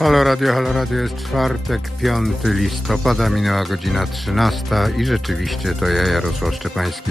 Halo Radio, Halo Radio jest czwartek, 5 listopada, minęła godzina 13 i rzeczywiście to ja, Jarosław Szczepański,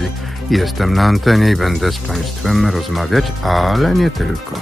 jestem na antenie i będę z Państwem rozmawiać, ale nie tylko.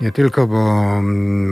Nie tylko, bo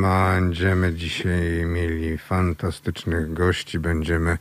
będziemy dzisiaj mieli fantastycznych gości, będziemy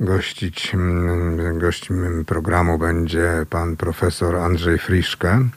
gościć, mm, gościem programu będzie pan profesor Andrzej Friszke.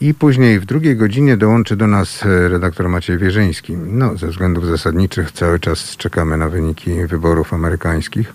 I później w drugiej godzinie dołączy do nas redaktor Maciej Wierzyński. No, ze względów zasadniczych cały czas czekamy na wyniki wyborów amerykańskich.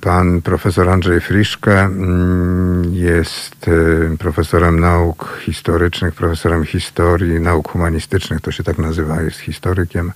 Pan profesor Andrzej Friszke mm, jest profesorem nauk historycznych, profesorem historii, nauk humanistycznych, to się tak nazywa, jest historykiem.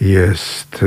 Jest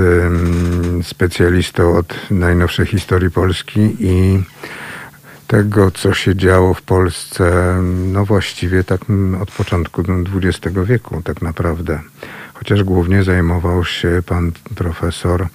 specjalistą od najnowszej historii Polski i tego, co się działo w Polsce, no właściwie tak od początku XX wieku, tak naprawdę. Chociaż głównie zajmował się pan profesor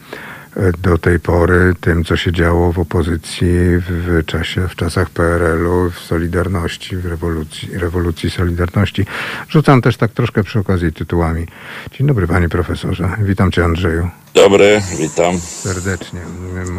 do tej pory tym, co się działo w opozycji w czasie, w czasach PRL-u, w Solidarności, w rewolucji, rewolucji Solidarności. Rzucam też tak troszkę przy okazji tytułami. Dzień dobry panie profesorze. Witam cię Andrzeju. Dobry, witam. Serdecznie.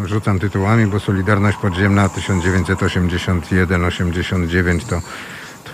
Rzucam tytułami, bo Solidarność Podziemna 1981-89 to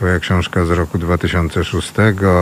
twoja książka z roku 2006.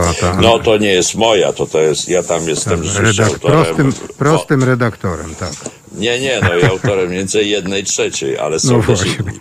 A ta... No to nie jest moja, to to jest, ja tam jestem tak, redak- prostym, prostym redaktorem, tak. Nie, nie, no i autorem więcej jednej trzeciej, ale są No też inni.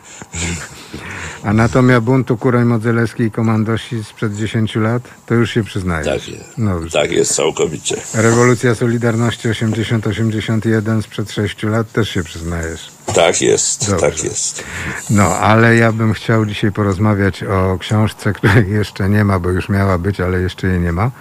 Anatomia buntu Kurej Modzelewskiej i Komandosi sprzed 10 lat, to już się przyznajesz. Tak jest. No. Tak jest całkowicie. Rewolucja Solidarności 80-81 sprzed 6 lat też się przyznajesz. Tak jest, Dobrze. tak jest. No, ale ja bym chciał dzisiaj porozmawiać o książce, której jeszcze nie ma, bo już miała być, ale jeszcze jej nie ma,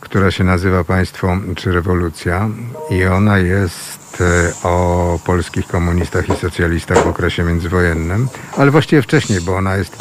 która się nazywa Państwo czy Rewolucja i ona jest e, o polskich komunistach i socjalistach w okresie międzywojennym, ale właściwie wcześniej, bo ona jest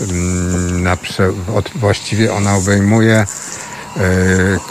mm, na właściwie ona obejmuje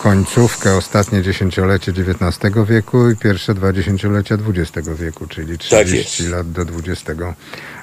końcówkę, ostatnie dziesięciolecie XIX wieku i pierwsze dwa dziesięciolecia XX wieku, czyli 30 jest. lat do 20,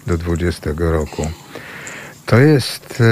do 20 roku. To jest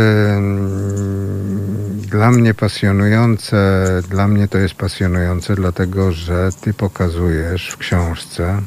dla mnie pasjonujące, dla mnie to jest pasjonujące, dlatego że ty pokazujesz w książce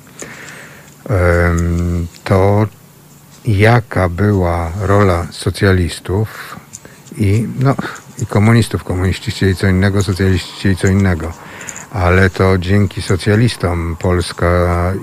to, jaka była rola socjalistów i, no, i komunistów. Komuniści chcieli co innego, socjaliści chcieli co innego. Ale to dzięki socjalistom Polska e,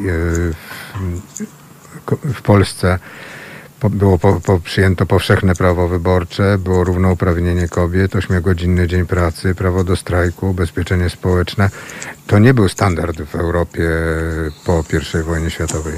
w, Polsce po, było po, po, przyjęto powszechne prawo wyborcze, było równouprawnienie kobiet, ośmiogodzinny dzień pracy, prawo do strajku, ubezpieczenie społeczne. To nie był standard w Europie po I wojnie światowej.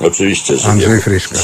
Oczywiście, że nie Andrzej. Friszka.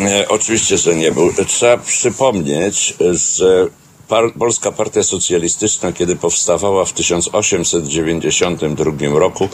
E, Oczywiście, że nie był. Trzeba przypomnieć, że par Polska Partia Socjalistyczna, kiedy powstawała w 1892 roku,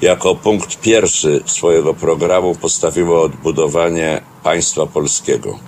jako punkt pierwszy swojego programu postawiła odbudowanie państwa polskiego.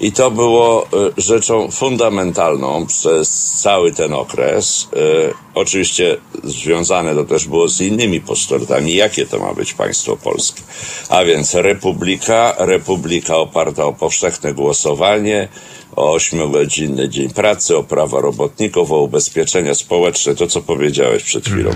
I to było e, rzeczą fundamentalną przez cały ten okres. E, Oczywiście związane to też było z innymi postulatami, jakie to ma być państwo polskie. A więc republika, republika oparta o powszechne głosowanie, o ośmiogodzinny dzień pracy, o prawa robotników, o ubezpieczenia społeczne, to co powiedziałeś przed chwilą.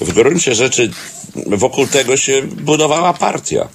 W gruncie rzeczy wokół tego się budowała partia.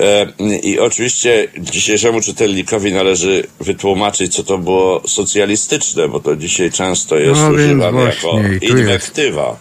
E, I oczywiście dzisiejszemu czytelnikowi należy wytłumaczyć, co to było socjalistyczne, bo to dzisiaj często jest No używane jako i tu jest. inwektywa.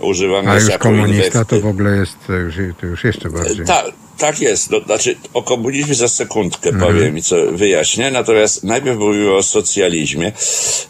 Używane A już jako komunista to inwektywa. w ogóle jest to już, to już jeszcze bardziej. Tak, tak jest. No, znaczy, o komunizmie za sekundkę Mhm. powiem i co wyjaśnię. Natomiast najpierw mówimy o socjalizmie.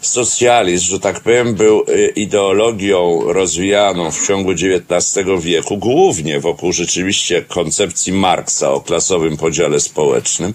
Socjalizm, że tak powiem, był y, ideologią rozwijaną w ciągu XIX wieku, głównie wokół rzeczywiście koncepcji Marksa o klasowym podziale społecznym.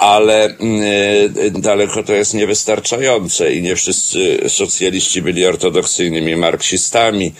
Ale y, daleko to jest niewystarczające i nie wszyscy socjaliści byli ortodoksyjnymi marksistami.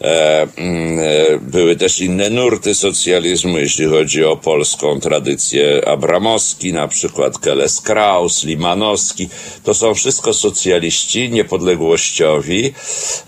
E, mm, e, były też inne nurty socjalizmu, jeśli chodzi o polską tradycję Abramowski, na przykład Keles Kraus, Limanowski. To są wszystko socjaliści niepodległościowi.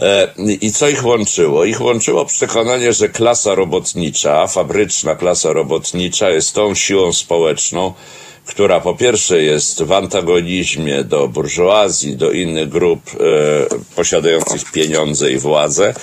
E, I co ich łączyło? Ich łączyło przekonanie, że klasa robotnicza, fabryczna klasa robotnicza jest tą siłą społeczną, która po pierwsze jest w antagonizmie do burżuazji, do innych grup e, posiadających pieniądze i władzę,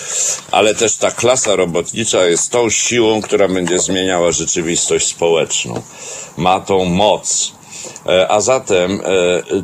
ale też ta klasa robotnicza jest tą siłą, która będzie zmieniała rzeczywistość społeczną. Ma tą moc. E, a zatem e,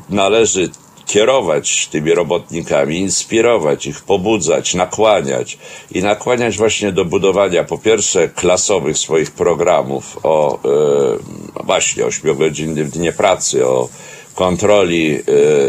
należy kierować tymi robotnikami, inspirować ich, pobudzać, nakłaniać. I nakłaniać właśnie do budowania po pierwsze klasowych swoich programów o e, właśnie ośmiogodzinnym dnie pracy, o kontroli y,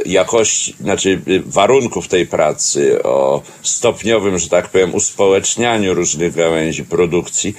jakości, znaczy y, warunków tej pracy, o stopniowym, że tak powiem, uspołecznianiu różnych gałęzi produkcji,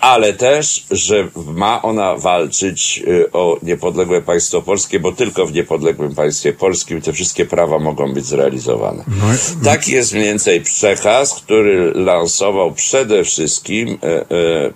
ale też, że ma ona walczyć y, o niepodległe państwo polskie, bo tylko w niepodległym państwie polskim te wszystkie prawa mogą być zrealizowane. No. Taki jest mniej więcej przekaz, który lansował przede wszystkim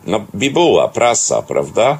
no, bibuła, prasa, prawda?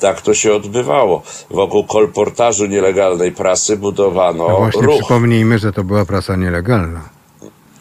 Tak to się odbywało. Wokół kolportażu nielegalnej prasy budowano no właśnie ruch. przypomnijmy, że to była prasa nielegalna.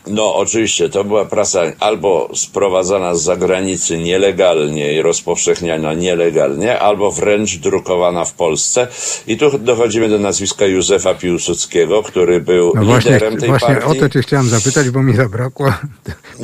No, oczywiście, to była prasa albo sprowadzana z zagranicy nielegalnie i rozpowszechniana nielegalnie, albo wręcz drukowana w Polsce. I tu dochodzimy do nazwiska Józefa Piłsudskiego, który był no liderem właśnie, tej właśnie partii. Właśnie o to cię chciałem zapytać, bo mi zabrakło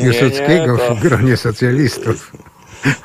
Piłsudskiego nie, nie, to... w gronie socjalistów.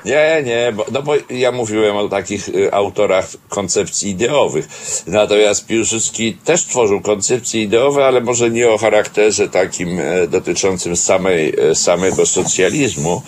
Nie, nie, bo, no bo ja mówiłem o takich y, autorach koncepcji ideowych. Natomiast Piłsudski też tworzył koncepcje ideowe, ale może nie o charakterze takim e, dotyczącym samej, e, samego socjalizmu,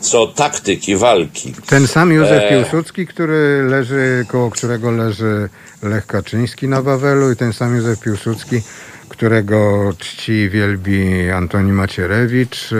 co taktyki walki. Ten sam Józef e... Piłsudski, który leży, koło którego leży Lech Kaczyński na Wawelu i ten sam Józef Piłsudski, którego czci i wielbi Antoni Macierewicz.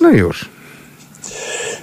No i już.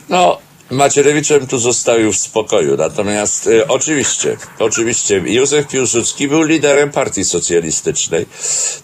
No, Macierewiczem tu zostawił w spokoju. Natomiast y, oczywiście, oczywiście Józef Piłsudski był liderem partii socjalistycznej.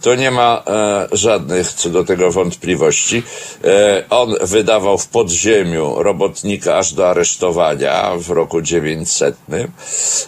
To nie ma e, żadnych co do tego wątpliwości. E, on wydawał w podziemiu robotnika aż do aresztowania w roku 900.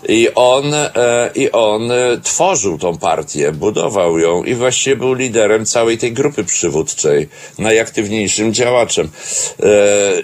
I on, e, i on tworzył tą partię, budował ją i właściwie był liderem całej tej grupy przywódczej, najaktywniejszym działaczem. E,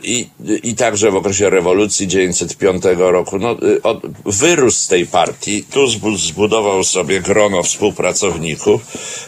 I, I także w okresie rewolucji 905 roku, no, y, od, wyrósł z tej partii, tu zbudował sobie grono współpracowników,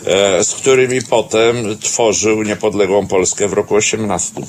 e, z którymi potem tworzył niepodległą Polskę w roku 18.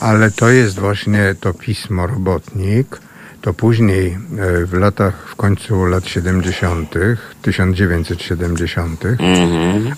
Ale to jest właśnie to pismo Robotnik, to później e, w latach, w końcu lat 70., 1970., mm-hmm.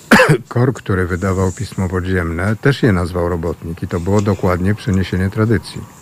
KOR, który wydawał pismo podziemne, też je nazwał Robotnik i to było dokładnie przeniesienie tradycji.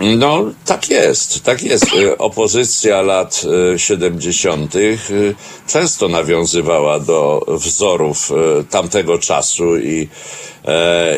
No, tak jest, tak jest. Y, opozycja lat 70. Y, często nawiązywała do wzorów tamtego czasu i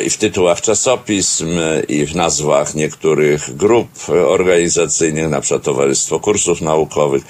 i w tytułach czasopism, i w nazwach niektórych grup organizacyjnych, na przykład Towarzystwo Kursów Naukowych.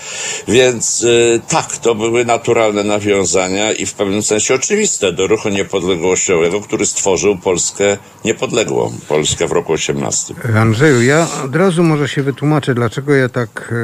Więc e, tak, to były naturalne nawiązania i w pewnym sensie oczywiste do ruchu niepodległościowego, który stworzył Polskę niepodległą, Polskę w roku 18. Andrzeju, ja od razu może się wytłumaczę, dlaczego ja tak,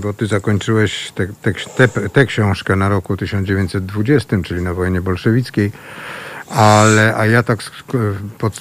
bo ty zakończyłeś tę książkę na roku 1920, czyli na wojnie bolszewickiej, ale, a ja tak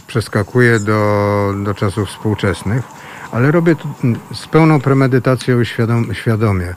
przeskakuję do, do czasów współczesnych, ale robię to z pełną premedytacją i świadom, świadomie,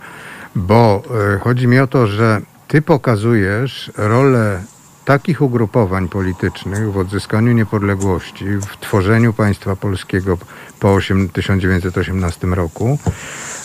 bo y, chodzi mi o to, że ty pokazujesz rolę takich ugrupowań politycznych w odzyskaniu niepodległości, w tworzeniu państwa polskiego po 8, 1918 roku,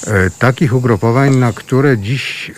e, takich ugrupowań, na które dziś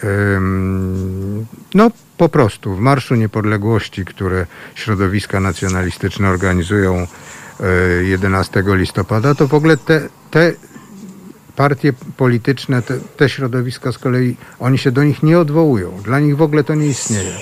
no, po prostu w Marszu Niepodległości, które środowiska nacjonalistyczne organizują 11 e, listopada, to w ogóle te, te partie polityczne, te, te środowiska z kolei, oni się do nich nie odwołują. Dla nich w ogóle to nie istnieje.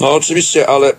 No oczywiście, ale e,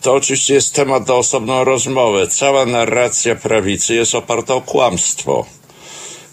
to oczywiście jest temat na osobną rozmowę. Cała narracja prawicy jest oparta o kłamstwo.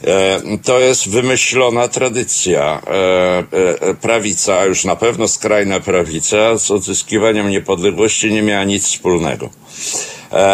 E, to jest wymyślona tradycja. E, prawica, a już na pewno skrajna prawica, z odzyskiwaniem niepodległości nie miała nic wspólnego.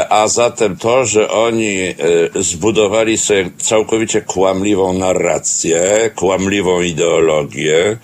A zatem to, że oni zbudowali sobie całkowicie kłamliwą narrację, kłamliwą ideologię,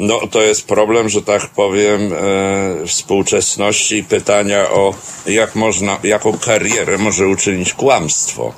no to jest problem, że tak powiem, e, współczesności i pytania o jak można, jaką karierę może uczynić kłamstwo.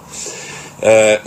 E,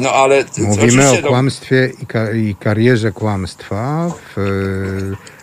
no ale... Mówimy o no- kłamstwie i, ka i karierze kłamstwa w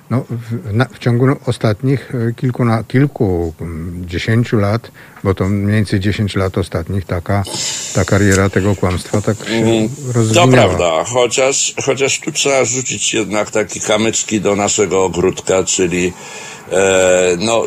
no, w, na, w ciągu ostatnich e, kilku, na, kilku, dziesięciu lat, bo to mniej więcej dziesięć lat ostatnich, taka, ta kariera tego kłamstwa tak się mm, rozwinęła. To prawda, chociaż, chociaż tu trzeba rzucić jednak takie kamyczki do naszego ogródka, czyli no,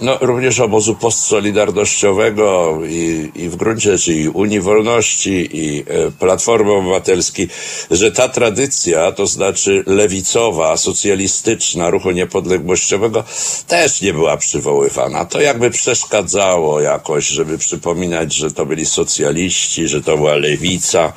no, również obozu postsolidarnościowego i, i w gruncie rzeczy i Unii Wolności i e, Platformy Obywatelskiej, że ta tradycja, to znaczy lewicowa, socjalistyczna ruchu niepodległościowego też nie była przywoływana. To jakby przeszkadzało jakoś, żeby przypominać, że to byli socjaliści, że to była lewica.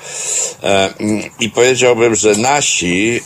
E, I powiedziałbym, że nasi,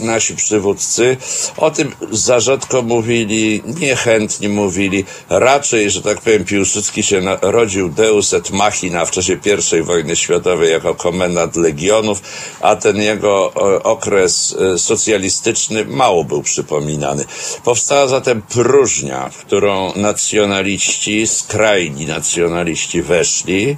nasi przywódcy o tym za rzadko mówią mówili, niechętnie mówili. Raczej, że tak powiem, Piłsudski się narodził deus et machina w czasie I wojny światowej jako komendant legionów, a ten jego okres e, socjalistyczny mało był przypominany. Powstała zatem próżnia, w którą nacjonaliści, skrajni nacjonaliści weszli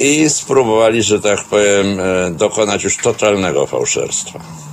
i spróbowali, że tak powiem, e, dokonać już totalnego fałszerstwa.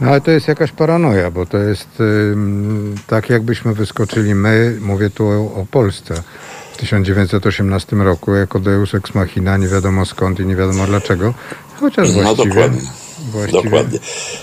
No ale to jest jakaś paranoja, bo to jest tak jakbyśmy wyskoczyli my, mówię tu o, o Polsce, w 1918 roku jako Deus Ex Machina, nie wiadomo skąd i nie wiadomo dlaczego, chociaż no, właściwie... No dokładnie. Właściwie. Dokładnie.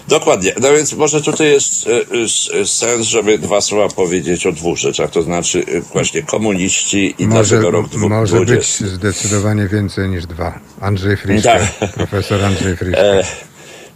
Dokładnie. No więc może tutaj jest y, y, sens, żeby dwa słowa powiedzieć o dwóch rzeczach, to znaczy y, właśnie komuniści i może, dlaczego rok dwóch Może być zdecydowanie więcej niż dwa. Andrzej Friszka, tak. profesor Andrzej Friszka.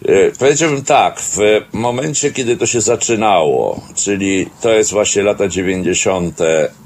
E powiedziałbym tak, w momencie, kiedy to się zaczynało, czyli to jest właśnie lata 90.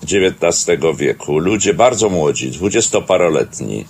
XIX wieku, ludzie bardzo młodzi, dwudziestoparoletni,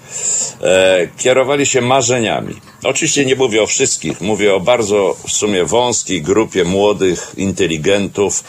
e, kierowali się marzeniami. Oczywiście nie mówię o wszystkich, mówię o bardzo w sumie wąskiej grupie młodych inteligentów,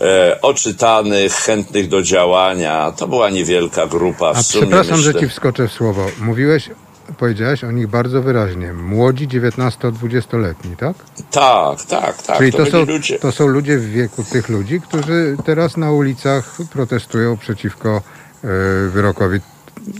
e, oczytanych, chętnych do działania. To była niewielka grupa. W A sumie przepraszam, myślę... że ci wskoczę w słowo. Mówiłeś powiedziałeś o nich bardzo wyraźnie. Młodzi 19-20-letni, tak? Tak, tak, tak. Czyli to, to są, ludzie... to są ludzie w wieku tych ludzi, którzy teraz na ulicach protestują przeciwko y, wyrokowi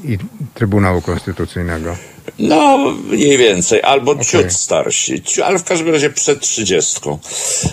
i Trybunału Konstytucyjnego. No, mniej więcej, albo okay. ciut starsi, ale w każdym razie przed trzydziestką.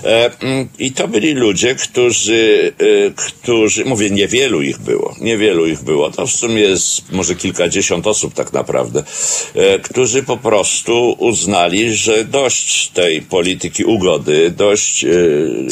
E, mm, I to byli ludzie, którzy, e, którzy, mówię, niewielu ich było, niewielu ich było, to w sumie jest może kilkadziesiąt osób tak naprawdę, e, którzy po prostu uznali, że dość tej polityki ugody, dość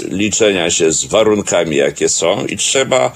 liczenia się z warunkami, jakie są i trzeba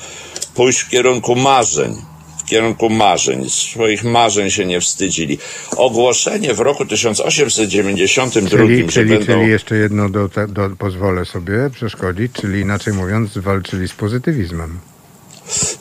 pójść w kierunku marzeń kierunku marzeń. Swoich marzeń się nie wstydzili. Ogłoszenie w roku 1892, czyli, czyli, będą... czyli jeszcze jedno do, do, pozwolę sobie przeszkodzić, czyli inaczej mówiąc walczyli z pozytywizmem.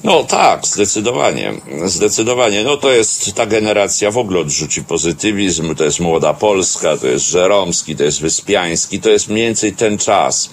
No tak, zdecydowanie. Zdecydowanie. No to jest ta generacja w ogóle odrzuci pozytywizm, to jest Młoda Polska, to jest Żeromski, to jest Wyspiański, to jest mniej więcej ten czas.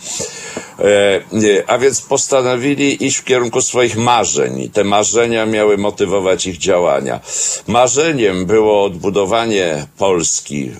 E, a więc postanowili iść w kierunku swoich marzeń. Te marzenia miały motywować ich działania. Marzeniem było odbudowanie Polski,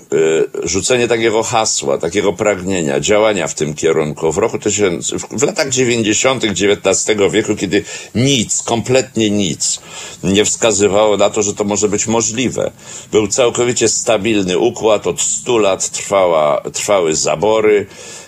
e, rzucenie takiego hasła, takiego pragnienia, działania w tym kierunku. W roku tysiąc, w latach 90. XIX wieku, kiedy nic, kompletnie nic nie wskazywało na to, że to może być możliwe. Był całkowicie stabilny układ, od 100 lat trwała, trwały zabory, E,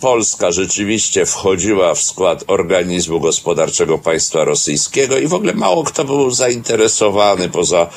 Polska rzeczywiście wchodziła w skład organizmu gospodarczego państwa rosyjskiego i w ogóle mało kto był zainteresowany poza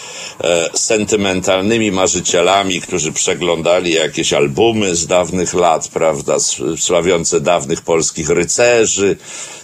e, sentymentalnymi marzycielami, którzy przeglądali jakieś albumy z dawnych lat, prawda, sławiące dawnych polskich rycerzy,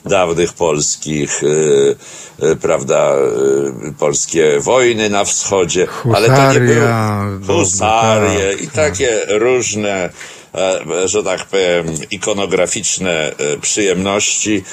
dawnych polskich, e, prawda, polskie wojny na wschodzie, Husaria, ale to nie było husarie tak, i takie różne E, że tak powiem, ikonograficzne e, przyjemności.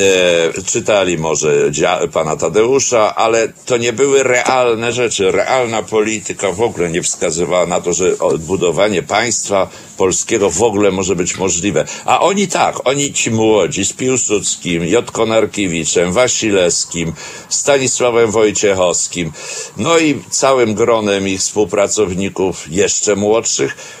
E, czytali może pana Tadeusza, ale to nie były realne rzeczy. Realna polityka w ogóle nie wskazywała na to, że odbudowanie państwa polskiego w ogóle może być możliwe. A oni tak, oni ci młodzi z Piłsudskim, J. Konarkiewiczem, Wasilewskim, Stanisławem Wojciechowskim, no i całym gronem ich współpracowników jeszcze młodszych, E,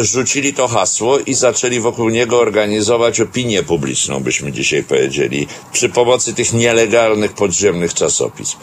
rzucili to hasło i zaczęli wokół niego organizować opinię publiczną, byśmy dzisiaj powiedzieli, przy pomocy tych nielegalnych podziemnych czasopism.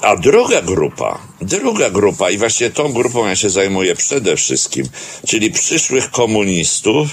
A druga grupa Druga grupa, i właśnie tą grupą ja się zajmuję przede wszystkim, czyli przyszłych komunistów,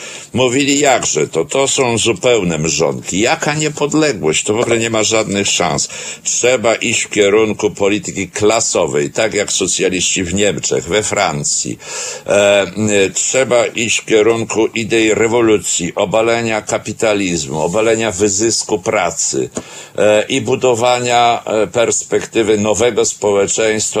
mówili jakże to, to są zupełne mrzonki. Jaka niepodległość? To w ogóle nie ma żadnych szans. Trzeba iść w kierunku polityki klasowej, tak jak socjaliści w Niemczech, we Francji. E, trzeba iść w kierunku idei rewolucji, obalenia kapitalizmu, obalenia wyzysku pracy e, i budowania e, perspektywy nowego społeczeństwa,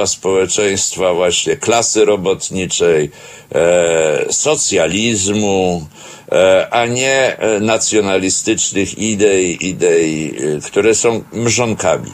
społeczeństwa właśnie klasy robotniczej, e, socjalizmu, e, a nie e, nacjonalistycznych idei, idei, e, które są mrzonkami.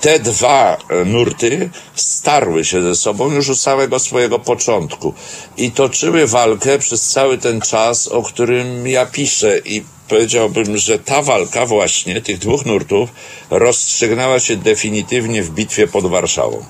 Te dwa e, nurty starły się ze sobą już od samego swojego początku i toczyły walkę przez cały ten czas, o którym ja piszę i powiedziałbym, że ta walka właśnie tych dwóch nurtów rozstrzygnęła się definitywnie w bitwie pod Warszawą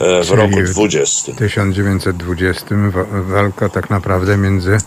e, w Czyli roku 20. W 1920 walka tak naprawdę między,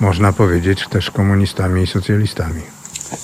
można powiedzieć, też komunistami i socjalistami.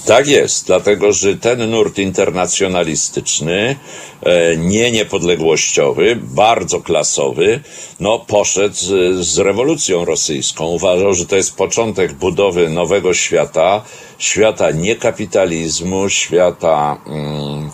Tak jest, dlatego że ten nurt internacjonalistyczny, e, nie niepodległościowy, bardzo klasowy, no poszedł z, z rewolucją rosyjską. Uważał, że to jest początek budowy nowego świata, świata niekapitalizmu, świata mm,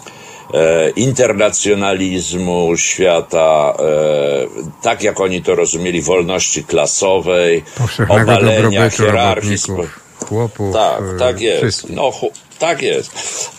e, internacjonalizmu, świata, e, tak jak oni to rozumieli, wolności klasowej, obalenia hierarchii. robotników, chłopów. tak, e, tak jest. wszystkich. No, tak jest.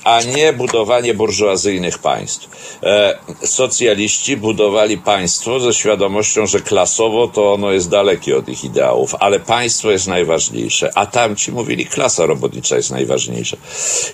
A nie budowanie burżuazyjnych państw. E, socjaliści budowali państwo ze świadomością, że klasowo to ono jest dalekie od ich ideałów, ale państwo jest najważniejsze. A tamci mówili, klasa robotnicza jest najważniejsza.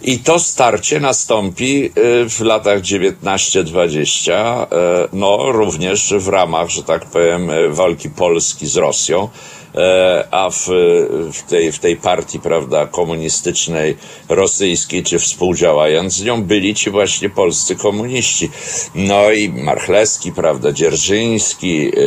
I to starcie nastąpi e, w latach 19-20, e, no również w ramach, że tak powiem, walki Polski z Rosją. E, a w, w, tej, w tej partii, prawda, komunistycznej, rosyjskiej, czy współdziałając z nią, byli ci właśnie polscy komuniści. No i Marchlewski, prawda, Dzierżyński, e,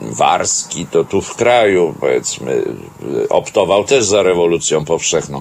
Warski, to tu w kraju, powiedzmy, optował też za rewolucją powszechną.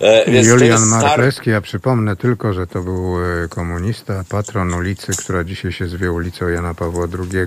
E, więc Julian star- Marchlewski, ja przypomnę tylko, że to był komunista, patron ulicy, która dzisiaj się zwie ulicą Jana Pawła II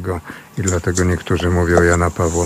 i dlatego niektórzy mówią Jana Pawła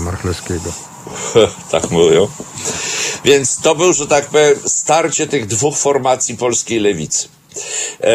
Tak mówią. Więc to był, że tak powiem, starcie tych dwóch formacji polskiej lewicy. E,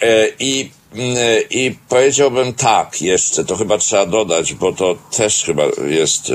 e, i, mm, I powiedziałbym tak, jeszcze to chyba trzeba dodać, bo to też chyba jest,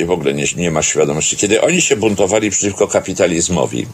e, w ogóle nie, nie ma świadomości. Kiedy oni się buntowali przeciwko kapitalizmowi,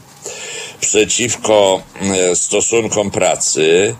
przeciwko e, stosunkom pracy,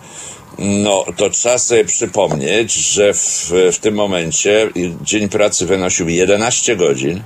no, to trzeba sobie przypomnieć, że w, w tym momencie dzień pracy wynosił 11 godzin.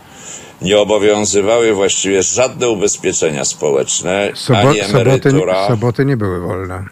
Nie obowiązywały właściwie żadne ubezpieczenia społeczne, Sobot, ani soboty, emerytura. soboty nie były wolne.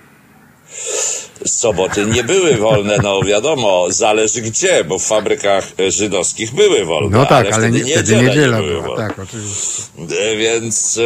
Soboty nie były wolne, no wiadomo, zależy gdzie, bo w fabrykach e, żydowskich były wolne. No tak, ale, wtedy nie, wtedy niedziele niedziela nie były była. wolne. Tak, oczywiście. E, Więc,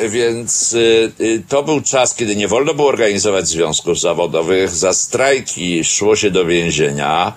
e, więc e, to był czas, kiedy nie wolno było organizować związków zawodowych. Za strajki szło się do więzienia.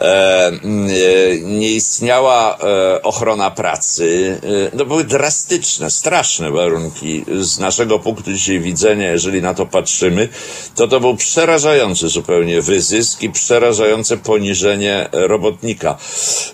M, e, Nie istniała ochrona pracy. No były drastyczne, straszne warunki. Z naszego punktu dzisiaj widzenia, jeżeli na to patrzymy, to to był przerażający zupełnie wyzysk i przerażające poniżenie robotnika.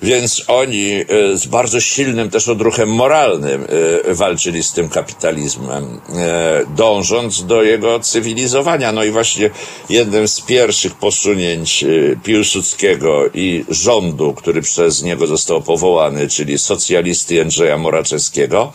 Więc oni e, z bardzo silnym też odruchem moralnym e, walczyli z tym kapitalizmem, e, dążąc do jego cywilizowania. No i właśnie jednym z pierwszych posunięć e, Piłsudskiego i rządu, który przez niego został powołany, czyli socjalisty Jędrzeja Moraczewskiego,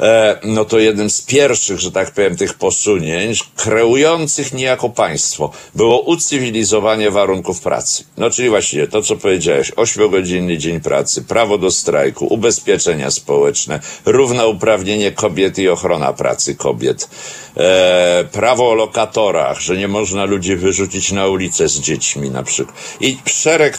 e, no to jednym z pierwszych, że tak powiem, tych posunięć, kreujących niejako państwo, było ucywilizowanie warunków pracy. No czyli właściwie to, co powiedziałeś, ośmiogodzinny dzień pracy, prawo do strajku, ubezpieczenia społeczne, równouprawnienie kobiet i ochrona pracy kobiet, e, prawo o lokatorach, że nie można ludzi wyrzucić na ulicę z dziećmi na przykład. I szereg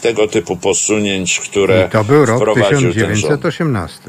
tego typu posunięć, które I to był rok wprowadził ten rząd. 1918.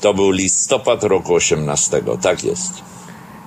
To był listopad roku 18, tak jest.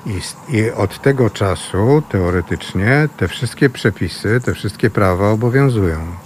I, I od tego czasu teoretycznie te wszystkie przepisy, te wszystkie prawa obowiązują.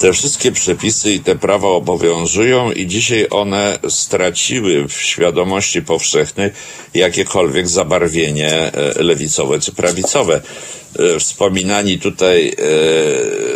Te wszystkie przepisy i te prawa obowiązują i dzisiaj one straciły w świadomości powszechnej jakiekolwiek zabarwienie e, lewicowe czy prawicowe. E, Wspominani tutaj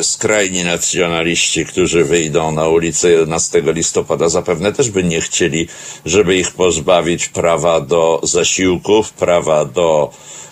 skrajni nacjonaliści, którzy wyjdą na ulicę 11 listopada, zapewne też by nie chcieli, żeby ich pozbawić prawa do zasiłków, prawa do e,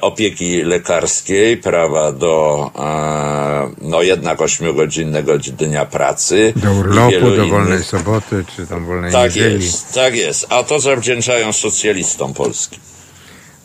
opieki lekarskiej, prawa do e, no jednak ośmiogodzinnego dnia pracy. Do urlopu, do wolnej innych. soboty, czy tam wolnej tak niedzieli. Tak jest, tak jest. A to zawdzięczają socjalistom polskim.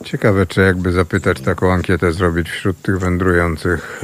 Ciekawe, czy jakby zapytać taką ankietę zrobić wśród tych wędrujących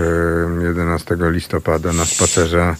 11 listopada na spacerze,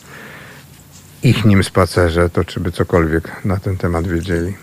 ich nim spacerze, to czy by cokolwiek na ten temat wiedzieli?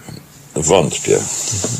Wątpię,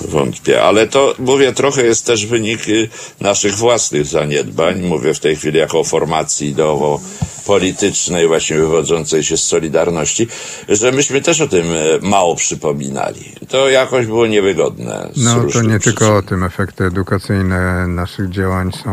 wątpię, ale to mówię trochę jest też wynik y, naszych własnych zaniedbań. Mówię w tej chwili jako formacji ideowo-politycznej, właśnie wywodzącej się z Solidarności, że myśmy też o tym y, mało przypominali. To jakoś było niewygodne. No to nie przyczyn. tylko o tym. Efekty edukacyjne naszych działań są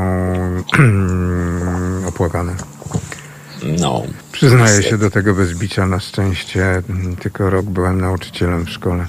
opłakane. No. Przyznaję się do tego bez bicia na szczęście. Tylko rok byłem nauczycielem w szkole.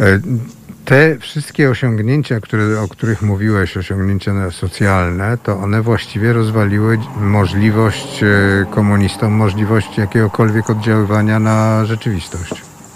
E, te wszystkie osiągnięcia, które, o których mówiłeś, osiągnięcia socjalne, to one właściwie rozwaliły możliwość e, komunistom, możliwość jakiegokolwiek oddziaływania na rzeczywistość.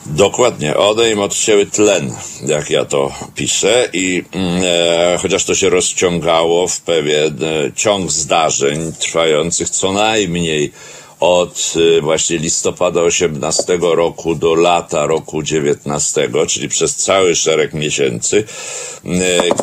Dokładnie, one im odcięły tlen, jak ja to piszę, i mm, e, chociaż to się rozciągało w pewien e, ciąg zdarzeń trwających co najmniej od y, właśnie listopada 18 roku do lata roku 19, czyli przez cały szereg miesięcy, y,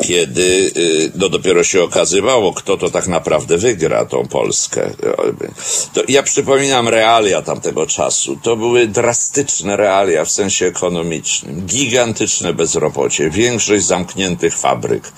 kiedy y, no dopiero się okazywało, kto to tak naprawdę wygra tą Polskę. To ja przypominam realia tamtego czasu. To były drastyczne realia w sensie ekonomicznym. Gigantyczne bezrobocie, większość zamkniętych fabryk.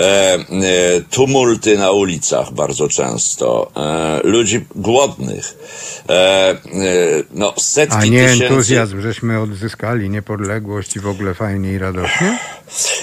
E, e, tumulty na ulicach bardzo często, e, ludzi głodnych, no setki A nie tysięcy... entuzjazm, żeśmy odzyskali niepodległość i w ogóle fajnie i radośnie?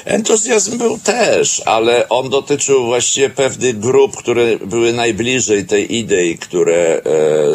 Entuzjazm był też, ale on dotyczył właściwie pewnych grup, które były najbliżej tej idei, które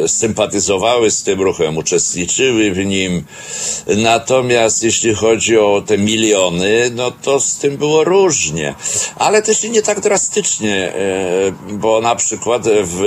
sympatyzowały z tym ruchem, uczestniczyły w nim. Natomiast jeśli chodzi o te miliony, no to z tym było różnie. Ale też i nie tak drastycznie, e, bo na przykład w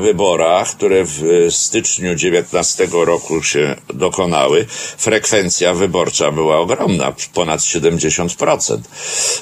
wyborach, które w styczniu 19 roku się dokonały, frekwencja wyborcza była ogromna, ponad 70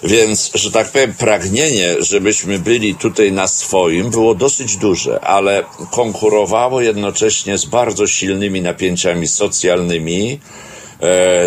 więc, że tak powiem, pragnienie, żebyśmy byli tutaj na swoim, było dosyć duże, ale konkurowało jednocześnie z bardzo silnymi napięciami socjalnymi,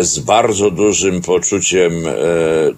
z bardzo dużym poczuciem e,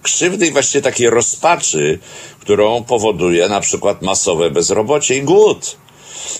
krzywdy i właściwie takiej rozpaczy, którą powoduje na przykład masowe bezrobocie i głód.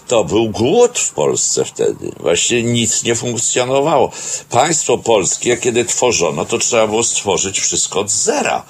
To był głód w Polsce wtedy. Właściwie nic nie funkcjonowało. Państwo polskie, kiedy tworzono, to trzeba było stworzyć wszystko od zera.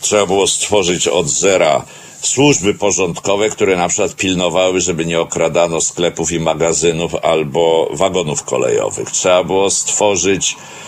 Trzeba było stworzyć od zera służby porządkowe, które na przykład pilnowały, żeby nie okradano sklepów i magazynów albo wagonów kolejowych. Trzeba było stworzyć E,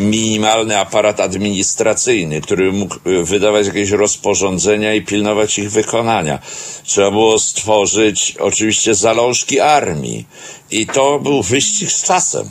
minimalny aparat administracyjny, który mógł e, wydawać jakieś rozporządzenia i pilnować ich wykonania. Trzeba było stworzyć oczywiście zalążki armii. I to był wyścig z czasem.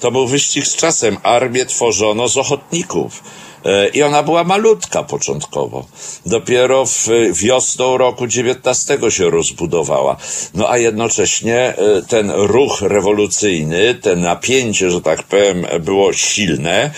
To był wyścig z czasem. Armię tworzono z ochotników E, I ona była malutka początkowo. Dopiero w wiosną roku 19 się rozbudowała. No a jednocześnie e, ten ruch rewolucyjny, te napięcie, że tak powiem, było silne.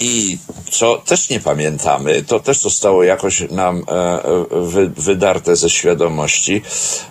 I co też nie pamiętamy, to też zostało jakoś nam e, wy, wydarte ze świadomości.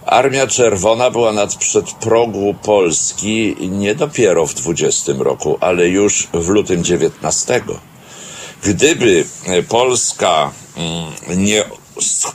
Armia Czerwona była nad przedprogu Polski nie dopiero w 20 roku, ale już w lutym 19. Gdyby e, Polska mm, nie,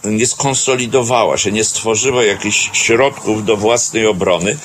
nie skonsolidowała się, nie stworzyła jakichś środków do własnej obrony,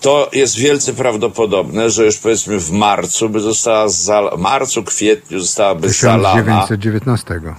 to jest wielce prawdopodobne, że już powiedzmy w marcu by została, za, marcu, kwietniu zostałaby 1919. zalana.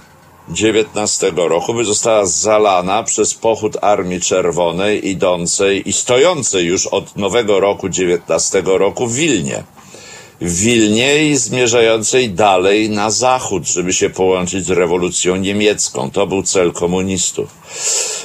19 roku by została zalana przez pochód Armii Czerwonej idącej i stojącej już od nowego roku 19 roku w Wilnie. W Wilnie i zmierzającej dalej na zachód, żeby się połączyć z rewolucją niemiecką. To był cel komunistów.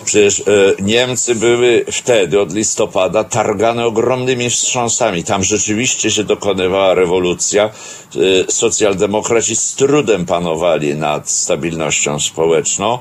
Przecież e, Niemcy były wtedy, od listopada, targane ogromnymi wstrząsami. Tam rzeczywiście się dokonywała rewolucja. E, socjaldemokraci z trudem panowali nad stabilnością społeczną.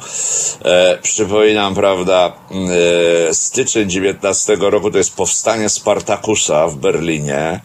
E, przypominam, prawda, e, styczeń 19 roku to jest powstanie Spartakusa w Berlinie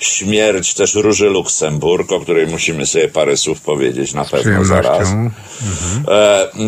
śmierć też Róży Luksemburg, o której musimy sobie parę słów powiedzieć na pewno zaraz. Mhm.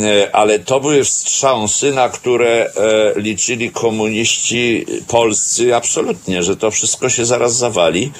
E, ale to były wstrząsy, na które e, liczyli komuniści polscy absolutnie, że to wszystko się zaraz zawali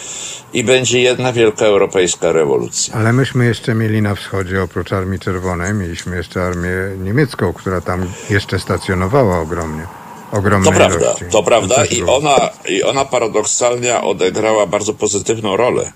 i będzie jedna wielka europejska rewolucja. Ale myśmy jeszcze mieli na wschodzie, oprócz Armii Czerwonej, mieliśmy jeszcze Armię Niemiecką, która tam jeszcze stacjonowała ogromnie ogromnej To prawda, ilości. to prawda i ona, i ona paradoksalnie odegrała bardzo pozytywną rolę,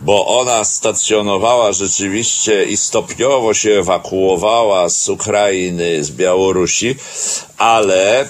bo ona stacjonowała rzeczywiście i stopniowo się ewakuowała z Ukrainy, z Białorusi, ale y,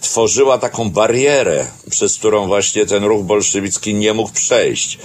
tworzyła taką barierę, przez którą właśnie ten ruch bolszewicki nie mógł przejść.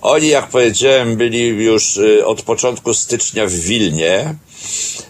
Oni, jak powiedziałem, byli już y, od początku stycznia w Wilnie,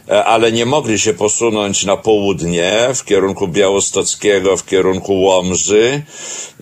ale nie mogli się posunąć na południe w kierunku Białostockiego, w kierunku Łomży,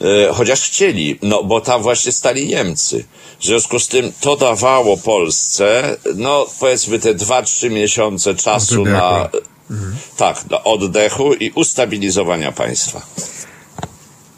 e, chociaż chcieli, no bo tam właśnie stali Niemcy. W związku z tym to dawało Polsce, no powiedzmy te dwa, trzy miesiące czasu na, mhm. tak, na oddechu i ustabilizowania państwa.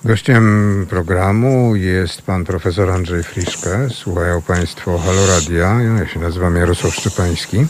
Gościem programu jest pan profesor Andrzej Friszke. Słuchają państwo Halo Radia. Ja się nazywam Jarosław Szczepański.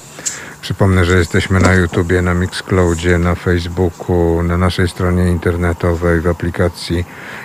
Przypomnę, że jesteśmy na YouTubie, na Mixcloudzie, na Facebooku, na naszej stronie internetowej, w aplikacji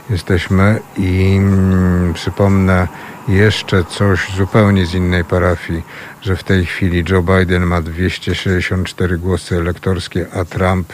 jesteśmy i mm, przypomnę jeszcze coś zupełnie z innej parafii, że w tej chwili Joe Biden ma 264 głosy elektorskie, a Trump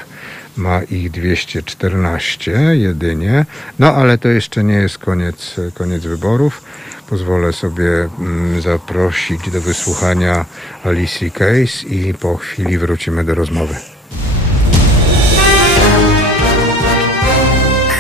ma ich 214 jedynie. No ale to jeszcze nie jest koniec, koniec wyborów pozwolę sobie mm, zaprosić do wysłuchania Alicji Case i po chwili wrócimy do rozmowy.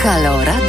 Halo.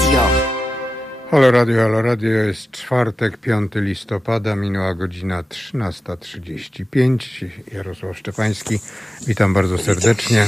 Halo Radio, Halo Radio jest czwartek, 5 listopada, minęła godzina 13.35. Jarosław Szczepański, witam bardzo serdecznie.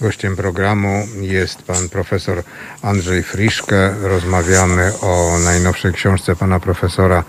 Gościem programu jest pan profesor Andrzej Friszke. Rozmawiamy o najnowszej książce pana profesora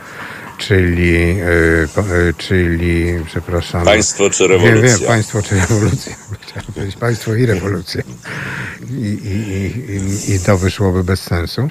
czyli, yy, czyli, przepraszam. Państwo czy rewolucja? Nie, nie, państwo czy rewolucja. Chciałem powiedzieć państwo i rewolucja. I, i, i, I to wyszłoby bez sensu.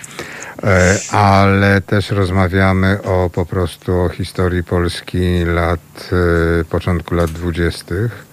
E, ale też rozmawiamy o po prostu o historii Polski lat, e, początku lat dwudziestych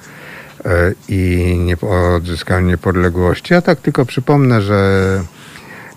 e, i nie, o odzyskaniu niepodległości. Ja tak tylko przypomnę, że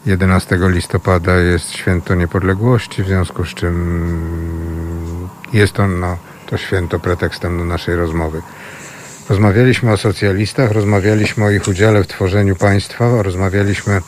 11 listopada jest święto niepodległości, w związku z czym jest to, no, to święto pretekstem do naszej rozmowy. Rozmawialiśmy o socjalistach, rozmawialiśmy o ich udziale w tworzeniu państwa, rozmawialiśmy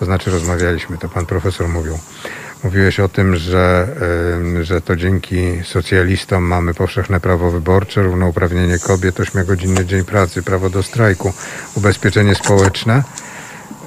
to znaczy rozmawialiśmy, to pan profesor mówił. Mówiłeś o tym, że, że to dzięki socjalistom mamy powszechne prawo wyborcze, równouprawnienie kobiet, ośmiogodzinny dzień pracy, prawo do strajku, ubezpieczenie społeczne.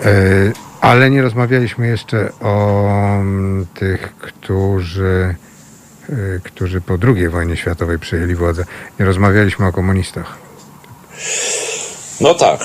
E, ale nie rozmawialiśmy jeszcze o mm, tych, którzy, e, którzy po II wojnie światowej przejęli władzę. Nie rozmawialiśmy o komunistach. No tak.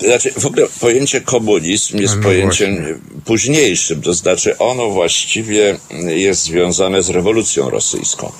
Y, znaczy, w ogóle pojęcie komunizm jest no pojęciem właśnie. późniejszym, to znaczy ono właściwie jest związane z rewolucją rosyjską.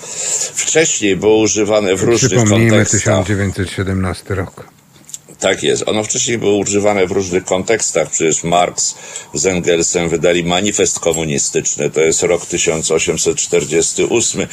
Wcześniej było używane w różnych Przypomnijmy kontekstach. 1917 rok. Tak jest. Ono wcześniej było używane w różnych kontekstach. Przecież Marx z Engelsem wydali manifest komunistyczny. To jest rok 1848.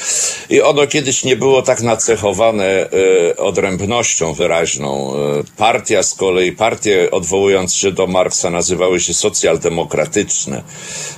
I ono kiedyś nie było tak nacechowane e, odrębnością wyraźną. E, partia z kolei, partie odwołując się do Marksa nazywały się socjaldemokratyczne.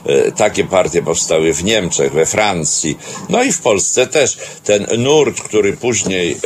E, takie partie powstały w Niemczech, we Francji. No i w Polsce też. Ten nurt, który później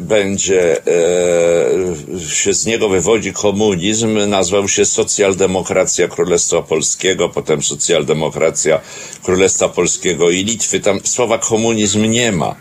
będzie się z niego wywodzi komunizm, nazwał się Socjaldemokracja Królestwa Polskiego, potem Socjaldemokracja Królestwa Polskiego i Litwy. Tam słowa komunizm nie ma.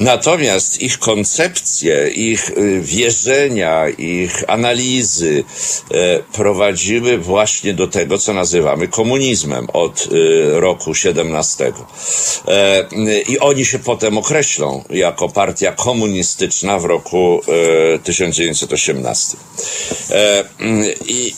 Natomiast ich koncepcje, ich y, wierzenia, ich analizy e, prowadziły właśnie do tego, co nazywamy komunizmem od y, roku 17. E, I oni się potem określą jako partia komunistyczna w roku 1918. E, I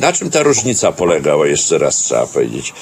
na czym ta różnica polegała, jeszcze raz trzeba powiedzieć.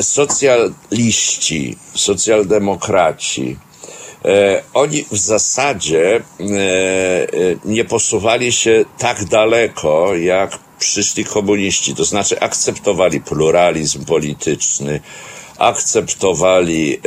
Socjaliści, socjaldemokraci, E, oni w zasadzie e, e, nie posuwali się tak daleko, jak przyszli komuniści, to znaczy akceptowali pluralizm polityczny, akceptowali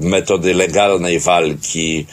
metody legalnej walki,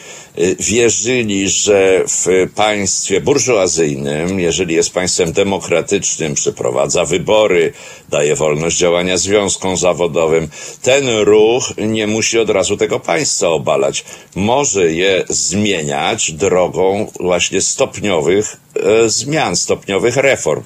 wierzyli, że w państwie burżuazyjnym, jeżeli jest państwem demokratycznym, przeprowadza wybory, daje wolność działania związkom zawodowym, ten ruch nie musi od razu tego państwa obalać. Może je zmieniać drogą właśnie stopniowych e, zmian, stopniowych reform.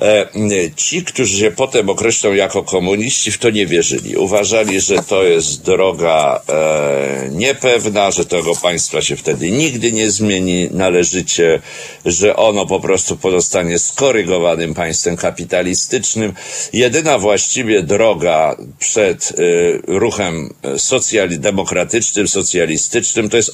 E, ci, którzy się potem określą jako komuniści, w to nie wierzyli. Uważali, że to jest droga e, niepewna, że tego państwa się wtedy nigdy nie zmieni należycie, że ono po prostu pozostanie skorygowanym państwem kapitalistycznym. Jedyna właściwie droga przed y, ruchem socjali demokratycznym, socjalistycznym to jest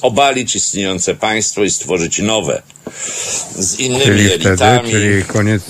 obalić istniejące państwo i stworzyć nowe z innymi czyli elitami. Wtedy, czyli koniec,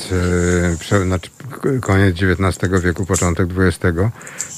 y, znaczy koniec XIX wieku, początek XX,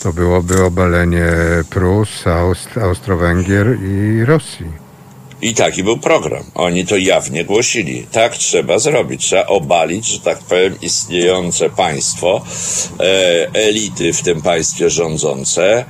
to byłoby obalenie Prus, Aust Austro-Węgier i Rosji. I taki był program. Oni to jawnie głosili. Tak trzeba zrobić. Trzeba obalić, że tak powiem, istniejące państwo, e, elity w tym państwie rządzące,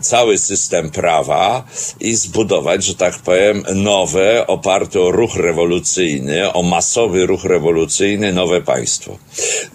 cały system prawa i zbudować, że tak powiem, nowe, oparte o ruch rewolucyjny, o masowy ruch rewolucyjny, nowe państwo.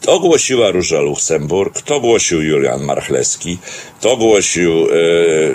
To głosiła Róża Luksemburg, to głosił Julian Marchlewski, to głosił e,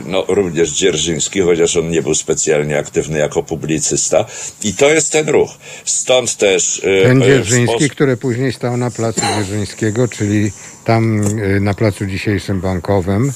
no, również Dzierżyński, chociaż on nie był specjalnie aktywny jako publicysta. I to jest ten ruch. Stąd też... E, ten Dzierżyński, sposób... który później stał na placu Dzierżyńskiego, czyli tam e, na placu dzisiejszym bankowym,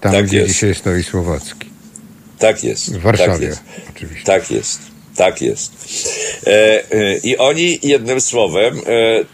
tam tak gdzie jest. dzisiaj stoi Słowacki. Tak jest. W Warszawie tak jest. oczywiście. Tak jest. Tak jest. E, e, I oni jednym słowem e,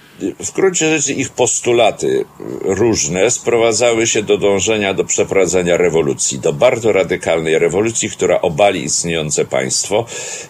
w gruncie rzeczy ich postulaty różne sprowadzały się do dążenia do przeprowadzenia rewolucji, do bardzo radykalnej rewolucji, która obali istniejące państwo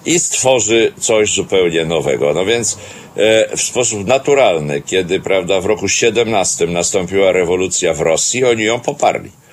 i stworzy coś zupełnie nowego. No więc e, w sposób naturalny, kiedy prawda, w roku 17 nastąpiła rewolucja w Rosji, oni ją poparli e,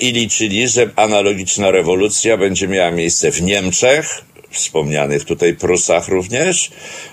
i liczyli, że analogiczna rewolucja będzie miała miejsce w Niemczech, wspomnianych tutaj Prusach również,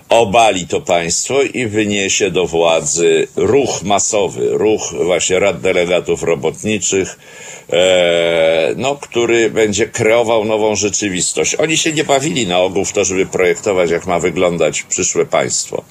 obali to państwo i wyniesie do władzy ruch masowy, ruch właśnie rad delegatów robotniczych, e, no, który będzie kreował nową rzeczywistość. Oni się nie bawili na ogół w to, żeby projektować, jak ma wyglądać przyszłe państwo.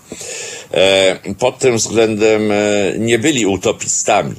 E, pod tym względem e, nie byli utopistami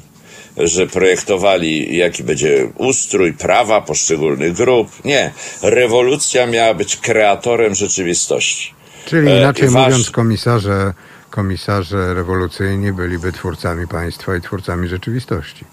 że projektowali, jaki będzie ustrój prawa poszczególnych grup. Nie. Rewolucja miała być kreatorem rzeczywistości. Czyli e, inaczej wasz... mówiąc, komisarze, komisarze rewolucyjni byliby twórcami państwa i twórcami rzeczywistości.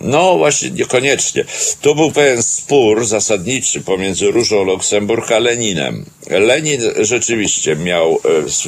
No właśnie, niekoniecznie. Tu był pewien spór zasadniczy pomiędzy Różą Luksemburg a Leninem. Lenin rzeczywiście miał e,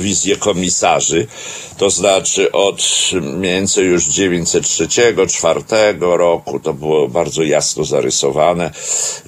wizję komisarzy, to znaczy od mniej więcej już 903-4 roku, to było bardzo jasno zarysowane,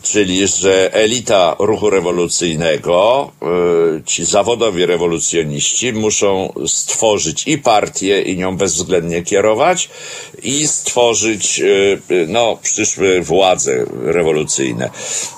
czyli że elita ruchu rewolucyjnego, e, ci zawodowi rewolucjoniści muszą stworzyć i partię i nią bezwzględnie kierować i stworzyć e, no, przyszłe władze rewolucyjne.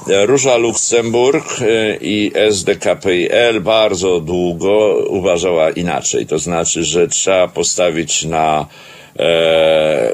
Róża Luksemburg e, i SDKPIL bardzo długo uważała inaczej. To znaczy, że trzeba postawić na e,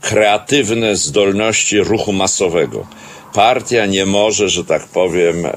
kreatywne zdolności ruchu masowego partia nie może, że tak powiem, e,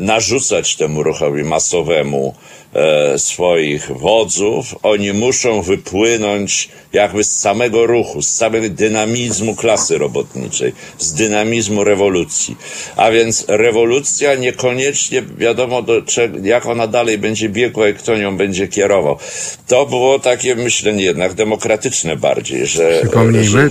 narzucać temu ruchowi masowemu e, swoich wodzów. Oni muszą wypłynąć jakby z samego ruchu, z samego dynamizmu klasy robotniczej, z dynamizmu rewolucji. A więc rewolucja niekoniecznie wiadomo, do czego, jak ona dalej będzie biegła i kto nią będzie kierował. To było takie myślenie jednak demokratyczne bardziej, że... Przypomnijmy, że...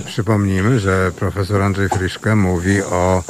przypomnijmy, że profesor Andrzej Friszke mówi o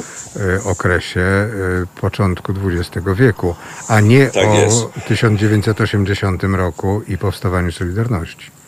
okresie y, początku XX wieku, a nie tak o jest. 1980 roku i powstawaniu Solidarności.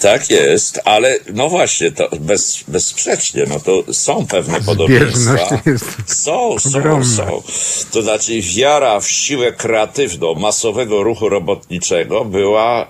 Tak jest, ale no właśnie, to bez, bezsprzecznie, no to są pewne podobieństwa. Są, są, są. To znaczy wiara w siłę kreatywną masowego ruchu robotniczego była e,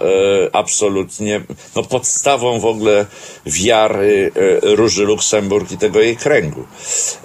absolutnie no, podstawą w ogóle wiary e, Róży Luksemburg i tego jej kręgu.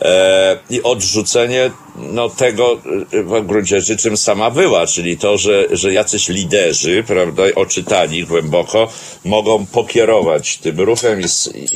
E, I odrzucenie no, tego e, w gruncie rzeczy czym sama była, czyli to, że, że jacyś liderzy, prawda, oczytani głęboko, mogą pokierować tym ruchem i,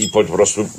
i po prostu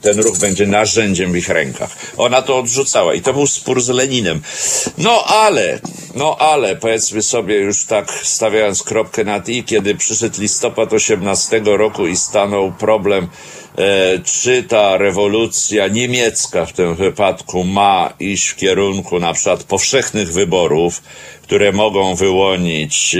ten ruch będzie narzędziem w ich rękach. Ona to odrzucała i to był spór z Leninem. No ale, no ale, powiedzmy sobie już tak stawiając kropkę nad i, kiedy przyszedł listopad 18 roku i stanął problem E, czy ta rewolucja niemiecka w tym wypadku ma iść w kierunku na przykład powszechnych wyborów, które mogą wyłonić e,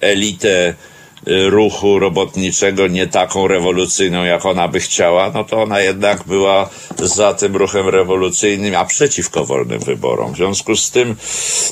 elitę ruchu robotniczego nie taką rewolucyjną, jak ona by chciała, no to ona jednak była za tym ruchem rewolucyjnym, a przeciwko wolnym wyborom. W związku z tym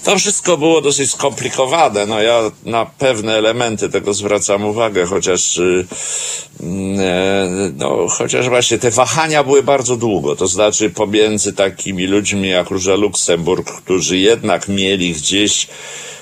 to wszystko było dosyć skomplikowane. No ja na pewne elementy tego zwracam uwagę, chociaż y, mm, e, no, chociaż właśnie te wahania były bardzo długo, to znaczy pomiędzy takimi ludźmi jak Róża Luksemburg, którzy jednak mieli gdzieś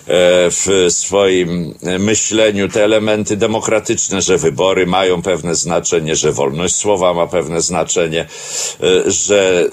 w swoim myśleniu te elementy demokratyczne, że wybory mają pewne znaczenie, że wolność słowa ma pewne znaczenie, e, że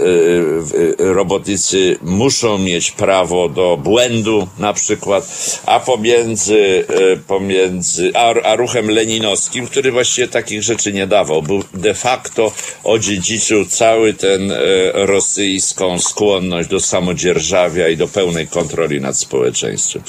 e, robotnicy muszą mieć prawo do błędu na przykład, a pomiędzy, pomiędzy a, a ruchem leninowskim, który właściwie takich rzeczy nie dawał, był de facto odziedziczył cały ten rosyjską skłonność do samodzierżawia i do pełnej kontroli nad społeczeństwem.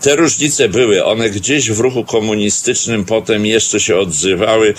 Te różnice były, one gdzieś w ruchu komunistycznym potem jeszcze się odzywały,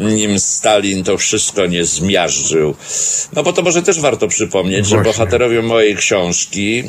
nim Stalin to wszystko nie zmiażdżył. No bo to może też warto przypomnieć, Właśnie. że bohaterowie mojej książki,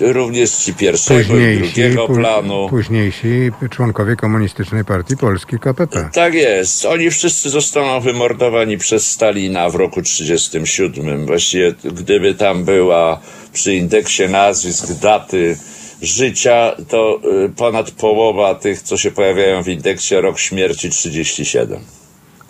e, również ci pierwszego późniejsi, i drugiego planu. Późniejsi członkowie Komunistycznej Partii Polski KPP. Tak jest. Oni wszyscy zostaną wymordowani przez Stalina w roku 1937. Właściwie gdyby tam była przy indeksie nazwisk daty życia to y, ponad połowa tych, co się pojawiają w indeksie rok śmierci 37.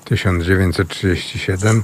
1937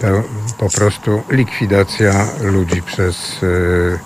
to po prostu likwidacja ludzi przez, yy,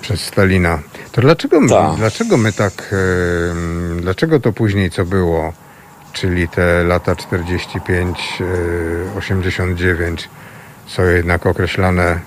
przez Stalina. To dlaczego my, Ta. dlaczego my tak, yy, dlaczego to później co było, czyli te lata 45, yy, 89 są jednak określane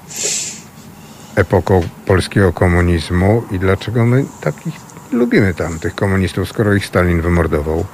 epoką polskiego komunizmu i dlaczego my takich lubimy tam, tych komunistów, skoro ich Stalin wymordował?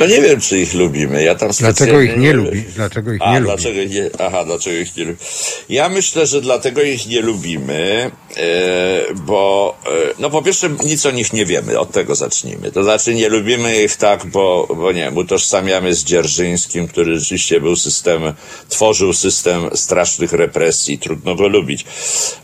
No nie wiem, czy ich lubimy. Ja tam dlaczego ich nie, nie lubi? Dlaczego ich A, nie dlaczego lubi? Nie, aha, dlaczego ich nie lubi? Ja myślę, że dlatego ich nie lubimy, e, bo e, no po pierwsze nic o nich nie wiemy, od tego zacznijmy. To znaczy nie lubimy ich tak, bo, bo nie wiem, utożsamiamy z Dzierżyńskim, który rzeczywiście był system, tworzył system strasznych represji, trudno go lubić.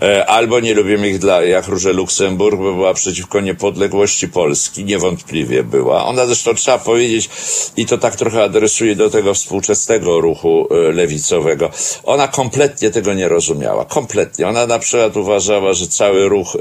E, albo nie lubimy ich dla, jak Róże Luksemburg, bo była przeciwko niepodległości Polski, niewątpliwie była. Ona zresztą trzeba powiedzieć, i to tak trochę adresuje do tego współczesnego ruchu e, lewicowego. Ona kompletnie tego nie rozumiała. Kompletnie. Ona na przykład uważała, że cały ruch e,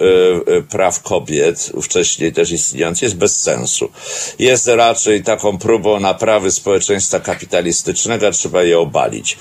e, praw kobiet, wcześniej też istniejący, jest bez sensu. Jest raczej taką próbą naprawy społeczeństwa kapitalistycznego, trzeba je obalić.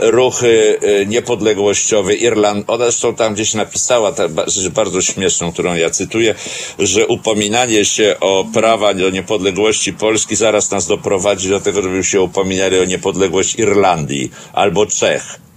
Ruchy niepodległościowe Irland, ona zresztą tam gdzieś napisała rzecz bardzo śmieszną, którą ja cytuję, że upominanie się o prawa do niepodległości Polski zaraz nas doprowadzi do tego, żeby się upominali o niepodległość Irlandii albo Czech.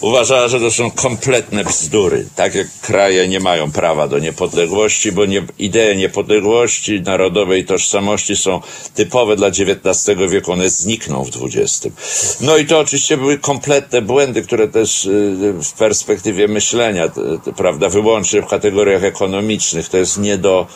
Uważała, że to są kompletne bzdury. Tak jak kraje nie mają prawa do niepodległości, bo nie, idee niepodległości, narodowej tożsamości są typowe dla XIX wieku, one znikną w XX. No i to oczywiście były kompletne błędy, które też y, w perspektywie myślenia, prawda, wyłącznie w kategoriach ekonomicznych, to jest nie do,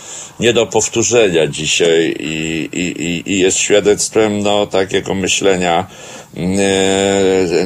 nie do powtórzenia dzisiaj i, i, i jest świadectwem no, takiego myślenia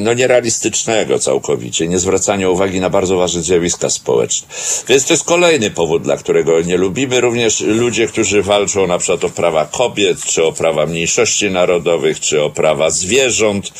no nierealistycznego całkowicie, nie zwracania uwagi na bardzo ważne zjawiska społeczne. Więc to jest kolejny powód, dla którego nie lubimy. Również ludzie, którzy walczą na przykład o prawa kobiet, czy o prawa mniejszości narodowych, czy o prawa zwierząt,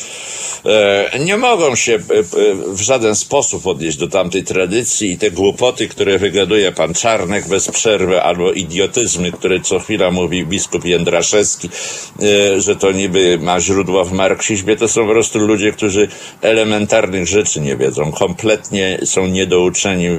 e, nie mogą się e, w żaden sposób odnieść do tamtej tradycji i te głupoty, które wygaduje pan Czarnek bez przerwy, albo idiotyzmy, które co chwila mówi biskup Jędraszewski, że to niby ma źródło w marksizmie, to są po prostu ludzie, którzy elementarnych rzeczy nie wiedzą, kompletnie są niedouczeni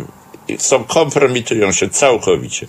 są, kompromitują się całkowicie.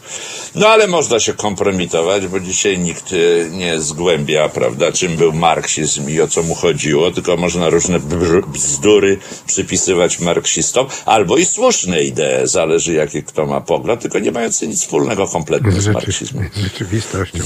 No ale można się kompromitować, bo dzisiaj nikt e, nie zgłębia, prawda, czym był marksizm i o co mu chodziło, tylko można różne bzdury przypisywać marksistom, albo i słuszne idee, zależy jaki kto ma pogląd, tylko nie mające nic wspólnego kompletnie z, z marksizmem. Z rzeczywistością.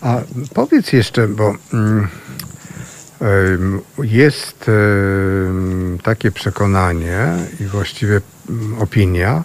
A powiedz jeszcze, bo... Mm jest takie przekonanie i właściwie mm, opinia,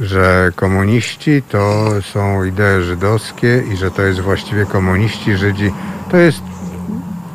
że komuniści to są idee żydowskie i że to jest właściwie komuniści, Żydzi. To jest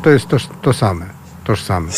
to, jest to, to same, tożsame.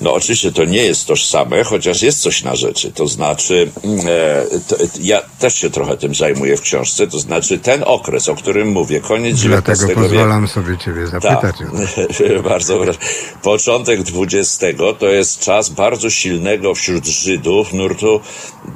No oczywiście to nie jest tożsame, chociaż jest coś na rzeczy. To znaczy, mm, e, to, ja też się trochę tym zajmuję w książce, to znaczy ten okres, o którym mówię, koniec XIX wieku. Dlatego pozwalam sobie ciebie zapytać. Tak, bardzo proszę. Początek XX to jest czas bardzo silnego wśród Żydów nurtu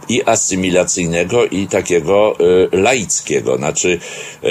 i asymilacyjnego i takiego e, laickiego. Znaczy e,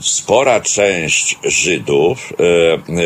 spora część Żydów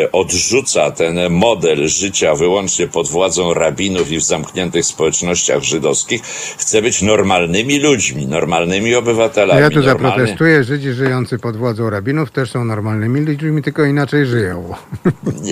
e, odrzuca ten model życia wyłącznie pod władzą rabinów i w zamkniętych społecznościach żydowskich, chce być normalnymi ludźmi, normalnymi obywatelami. Ja tu zaprotestuję. Żydzi żyjący pod władzą rabinów też są normalnymi ludźmi, tylko inaczej żyją.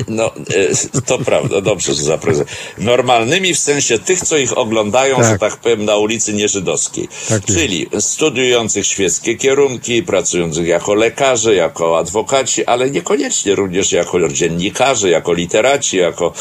No, e, to prawda, dobrze, że zaprezentuję. Normalnymi w sensie tych, co ich oglądają, tak. że tak powiem, na ulicy nieżydowskiej. Tak Czyli studiujących świeckie kierunki, pracujących jako lekarze, jako adwokaci, ale niekoniecznie również jako dziennikarze, jako literaci, jako,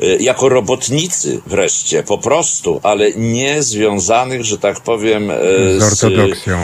e, jako robotnicy wreszcie, po prostu, ale nie związanych, że tak powiem, e, z ortodoksją.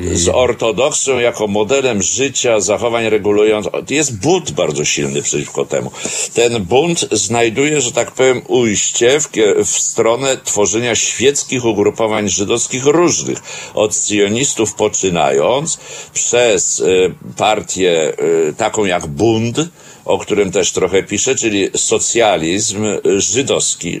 Z, z ortodoksją jako modelem życia, zachowań regulujących. Jest bunt bardzo silny przeciwko temu. Ten bunt znajduje, że tak powiem, ujście w, w stronę tworzenia świeckich ugrupowań żydowskich różnych. Od sionistów poczynając, przez y, partię y, taką jak Bund, o którym też trochę piszę, czyli socjalizm żydowski,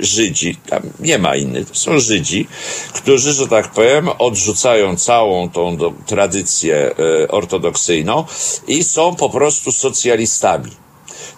Żydzi, tam nie ma innych, to są Żydzi, którzy, że tak powiem, odrzucają całą tą tradycję e, ortodoksyjną i są po prostu socjalistami.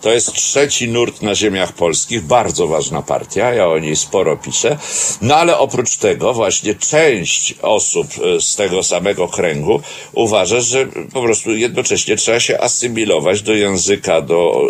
To jest trzeci nurt na ziemiach polskich, bardzo ważna partia, ja o niej sporo piszę. No ale oprócz tego właśnie część osób e, z tego samego kręgu uważa, że po prostu jednocześnie trzeba się asymilować do języka, do,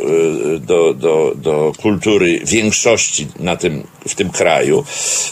e, do, do, do kultury większości na tym, w tym kraju.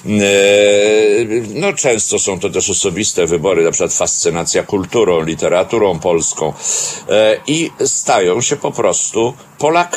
E, no często są to też osobiste wybory, na przykład fascynacja kulturą, literaturą polską i stają się po prostu Polakami,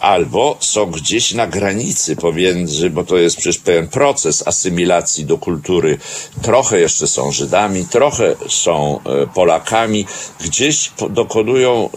albo są gdzieś na granicy pomiędzy, bo to jest przecież pewien proces asymilacji do kultury. Trochę jeszcze są Żydami, trochę są e, Polakami, gdzieś dokonują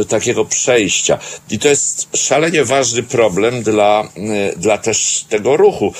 e, takiego przejścia. I to jest szalenie ważny problem dla, e, dla też tego ruchu.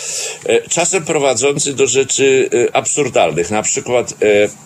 Czasem prowadzący do rzeczy absurdalnych. Na przykład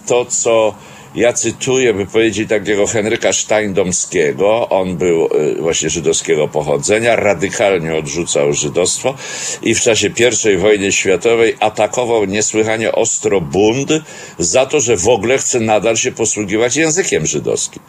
to, co ja cytuję wypowiedzi takiego Henryka Steindomskiego. On był y, właśnie żydowskiego pochodzenia, radykalnie odrzucał żydostwo i w czasie I wojny światowej atakował niesłychanie ostro Bund za to, że w ogóle chce nadal się posługiwać językiem żydowskim.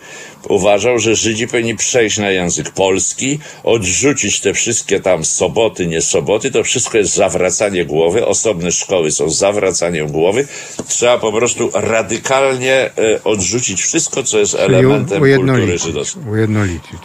Uważał, że Żydzi powinni przejść na język polski, odrzucić te wszystkie tam soboty, nie soboty. To wszystko jest zawracanie głowy. Osobne szkoły są zawracaniem głowy. Trzeba po prostu radykalnie y, odrzucić wszystko, co jest elementem kultury żydowskiej. Ujednolicić.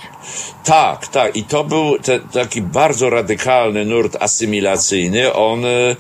Tak, tak. I to był te, taki bardzo radykalny nurt asymilacyjny. On, e,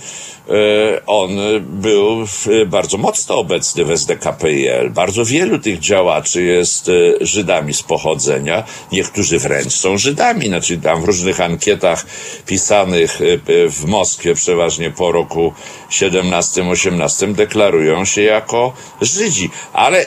on był bardzo mocno obecny w SDKPL. Bardzo wielu tych działaczy jest e, Żydami z pochodzenia. Niektórzy wręcz są Żydami. Znaczy tam w różnych ankietach pisanych e, w Moskwie przeważnie po roku 17-18 deklarują się jako Żydzi. Ale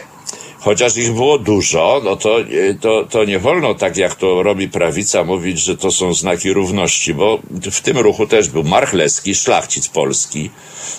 chociaż ich było dużo, no to, to, to nie wolno tak jak to robi prawica mówić, że to są znaki równości, bo w tym ruchu też był Marchlewski, szlachcic polski,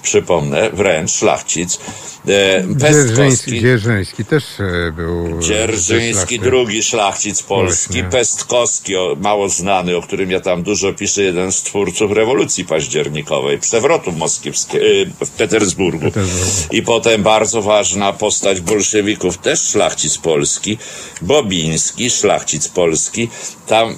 przypomnę, wręcz szlachcic, E, Pestkowski. Dzierżyński też e, był. Dzierżyński, drugi szlachcic polski. Właśnie. Pestkowski, mało znany, o którym ja tam dużo piszę, jeden z twórców rewolucji październikowej, przewrotu moskiewskiego e, w Petersburgu. Petersburgu. I potem bardzo ważna postać bolszewików, też szlachcic polski. Bobiński, szlachcic polski. Tam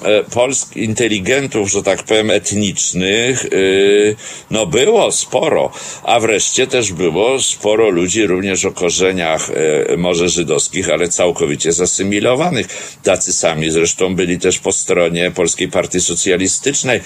e, polsk inteligentów, że tak powiem, etnicznych, e, no było sporo. A wreszcie też było sporo ludzi, również o korzeniach e, może żydowskich, ale całkowicie zasymilowanych. Tacy sami zresztą byli też po stronie Polskiej Partii Socjalistycznej, e,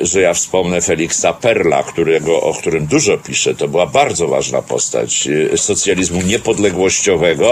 że ja wspomnę Feliksa Perla, którego, o którym dużo piszę. To była bardzo ważna postać socjalizmu niepodległościowego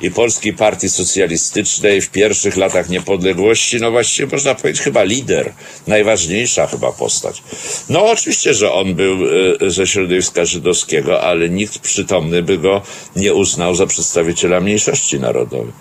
i Polskiej Partii Socjalistycznej w pierwszych latach niepodległości, no właściwie można powiedzieć chyba lider, najważniejsza chyba postać. No oczywiście, że on był ze środowiska żydowskiego, ale nikt przy przytomny by go nie uznał za przedstawiciela mniejszości narodowej.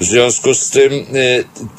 W związku z tym,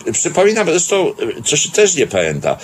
y, przypominam zresztą, co się też nie pamięta,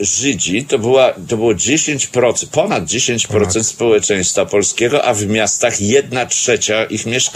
Żydzi to, była, to było 10%, ponad 10% społeczeństwa polskiego, a w miastach jedna trzecia ich mieszkańców.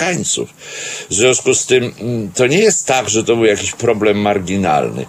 W związku z tym mm, to nie jest tak, że to był jakiś problem marginalny.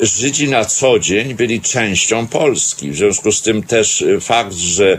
Żydzi na co dzień byli częścią Polski. W związku z tym też fakt, że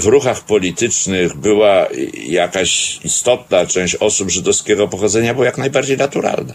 w ruchach politycznych była jakaś istotna część osób żydowskiego pochodzenia, było jak najbardziej naturalne.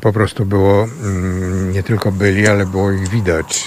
Po prostu było, mm, nie tylko byli, ale było ich widać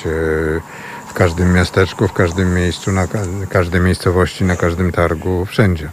w każdym miasteczku, w każdym miejscu, na każdej miejscowości, na każdym targu, wszędzie.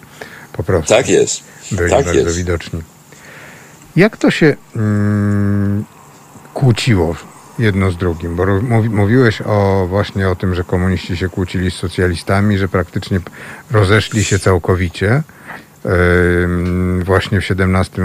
Po prostu. Tak jest. Byli tak bardzo jest. widoczni. Jak to się mm, kłóciło jedno z drugim, bo mówiłeś o właśnie o tym, że komuniści się kłócili z socjalistami, że praktycznie rozeszli się całkowicie właśnie w 17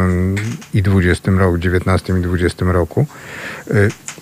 i 20 roku, 19 i 20 roku. E,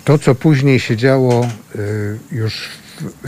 to, co później się działo e, już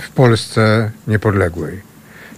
w Polsce niepodległej.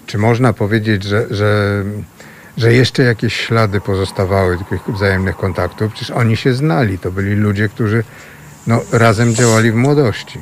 Czy można powiedzieć, że, że, że jeszcze jakieś ślady pozostawały tych wzajemnych kontaktów? Przecież oni się znali. To byli ludzie, którzy no, razem działali w młodości.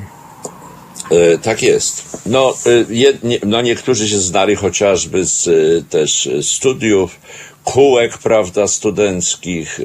E, tak jest. No, e, jedni, no niektórzy się znali chociażby z e, też studiów, kółek, prawda, studenckich,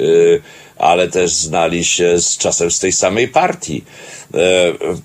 ale też znali się z czasem z tej samej partii.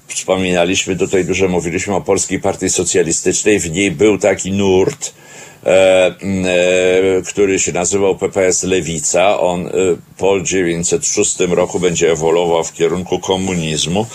Wspominaliśmy tutaj dużo, mówiliśmy o Polskiej Partii Socjalistycznej, w niej był taki nurt, który się nazywał PPS Lewica. On e, po 1906 roku będzie ewoluował w kierunku komunizmu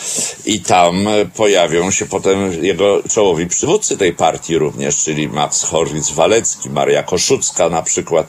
i tam pojawią się potem jego czołowi przywódcy tej partii również, czyli Max Horwitz-Walecki, Maria Koszucka na przykład,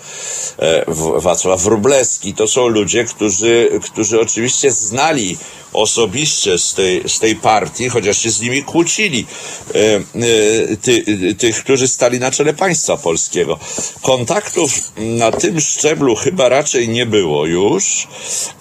Wacław Wróblewski. To są ludzie, którzy, którzy oczywiście znali osobiście z tej, z tej partii, chociaż się z nimi kłócili, e, e, ty, tych, którzy stali na czele państwa polskiego. Kontaktów na tym szczeblu chyba raczej nie było już,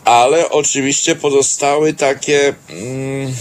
ale oczywiście pozostały takie, mm,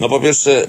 no po pierwsze, e,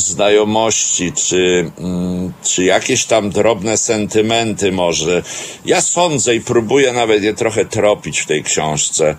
znajomości, czy, mm, czy jakieś tam drobne sentymenty może. Ja sądzę i próbuję nawet je trochę tropić w tej książce.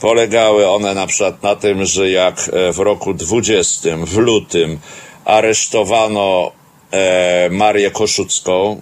Polegały one na przykład na tym, że jak e, w roku 20, w lutym, aresztowano e, Marię Koszucką,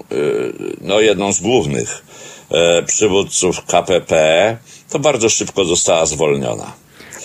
no jedną z głównych przywódców KPP, to bardzo szybko została zwolniona.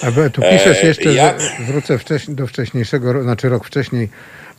A tu piszesz e, jeszcze, jak... wrócę wcześniej, do wcześniejszego, znaczy rok wcześniej,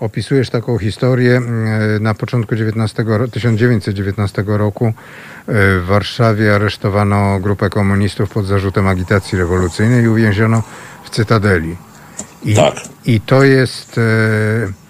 opisujesz taką historię mm, na początku 19, 1919 roku. W Warszawie aresztowano grupę komunistów pod zarzutem agitacji rewolucyjnej i uwięziono w Cytadeli. I, tak. I to jest... E,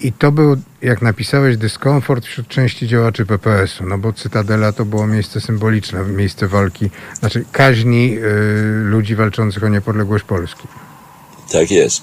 I to był, jak napisałeś, dyskomfort wśród części działaczy PPS-u, no bo Cytadela to było miejsce symboliczne, miejsce walki, znaczy kaźni y, ludzi walczących o niepodległość Polski. Tak jest.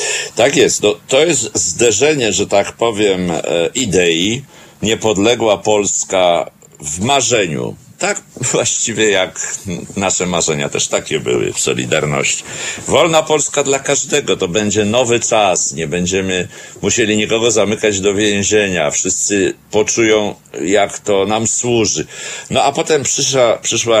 Tak jest. No, to jest zderzenie, że tak powiem, e, idei. Niepodległa Polska w marzeniu tak właściwie jak nasze marzenia też takie były w Solidarności. Wolna Polska dla każdego, to będzie nowy czas, nie będziemy musieli nikogo zamykać do więzienia, wszyscy poczują, jak to nam służy. No a potem przyszła, przyszła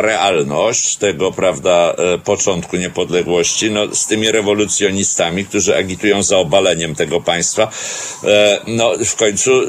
realność tego, prawda, e, początku niepodległości, no z tymi rewolucjonistami, którzy agitują za obaleniem tego państwa. E, no w końcu e,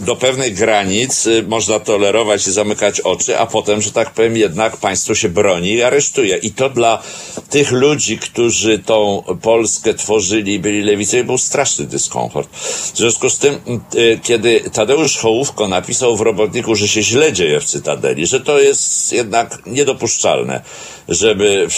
do pewnej granic można tolerować i zamykać oczy, a potem, że tak powiem, jednak państwo się broni i aresztuje. I to dla tych ludzi, którzy tą Polskę tworzyli, byli lewicy, był straszny dyskomfort. W związku z tym, y, kiedy Tadeusz Hołówko napisał w robotniku, że się źle dzieje w Cytadeli, że to jest jednak niedopuszczalne, żeby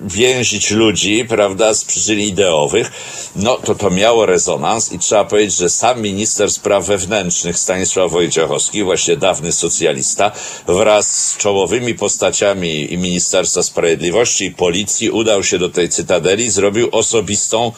więzić ludzi, prawda, z przyczyn ideowych, no to to miało rezonans i trzeba powiedzieć, że sam minister spraw wewnętrznych Stanisław Wojciechowski, właśnie dawny socjalista, wraz z czołowymi postaciami i Ministerstwa Sprawiedliwości i Policji udał się do tej cytadeli, zrobił osobistą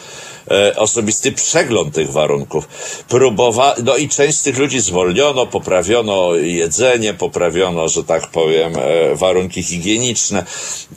osobisty przegląd tych warunków. Próbowa no i część z tych ludzi zwolniono, poprawiono jedzenie, poprawiono, że tak powiem, e, warunki higieniczne.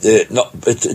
E, no,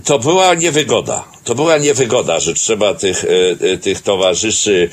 to była niewygoda. To była niewygoda, że trzeba tych, e, e, tych towarzyszy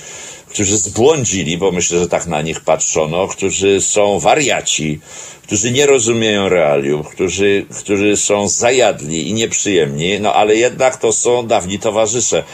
którzy zbłądzili, bo myślę, że tak na nich patrzono, którzy są wariaci, którzy nie rozumieją realiów, którzy, którzy są zajadli i nieprzyjemni, no ale jednak to są dawni towarzysze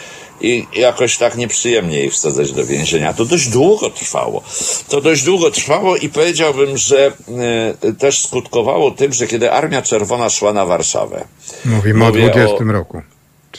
i jakoś tak nieprzyjemnie ich wsadzać do więzienia. To dość długo trwało. To dość długo trwało i powiedziałbym, że y, też skutkowało tym, że kiedy Armia Czerwona szła na Warszawę. Mówimy Mówię o 20 o, roku.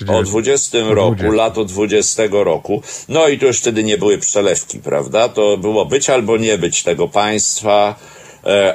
O 20 roku, 20. lato 20 roku. No i to już wtedy nie były przelewki, prawda? To było być albo nie być tego państwa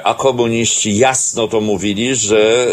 a komuniści jasno to mówili, że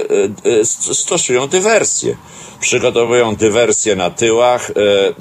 e, stosują dywersję przygotowują dywersję na tyłach, e,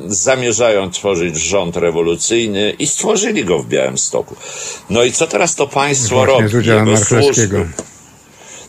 zamierzają tworzyć rząd rewolucyjny i stworzyli go w Białymstoku. No i co teraz to państwo Właśnie robi? Z udziałem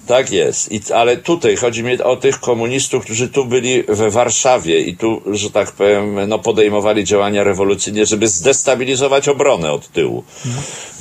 Tak jest. I, ale tutaj chodzi mi o tych komunistów, którzy tu byli we Warszawie i tu, że tak powiem, no, podejmowali działania rewolucyjne, żeby zdestabilizować obronę od tyłu.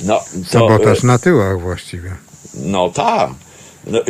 No, to, Sabotaż na tyłach właściwie. No tak. No,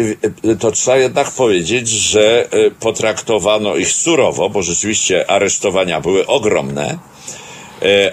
to trzeba jednak powiedzieć, że e, potraktowano ich surowo, bo rzeczywiście aresztowania były ogromne, e,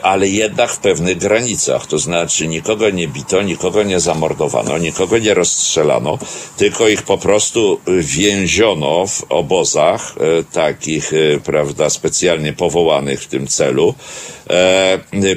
ale jednak w pewnych granicach. To znaczy nikogo nie bito, nikogo nie zamordowano, nikogo nie rozstrzelano, tylko ich po prostu więziono w obozach e, takich, prawda, specjalnie powołanych w tym celu.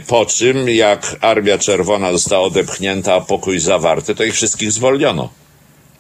Po czym, jak Armia Czerwona została odepchnięta, a pokój zawarty, to ich wszystkich zwolniono.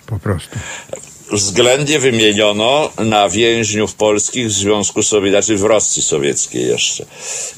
Po prostu. Względnie wymieniono na więźniów polskich w Związku Sowieckim, znaczy w Rosji Sowieckiej jeszcze.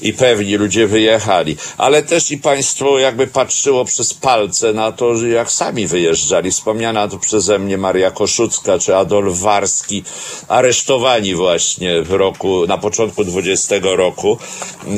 I pewni ludzie wyjechali. Ale też i państwo jakby patrzyło przez palce na to, jak sami wyjeżdżali. Wspomniana tu przeze mnie Maria Koszucka czy Adolf Warski, aresztowani właśnie w roku, na początku 20 roku,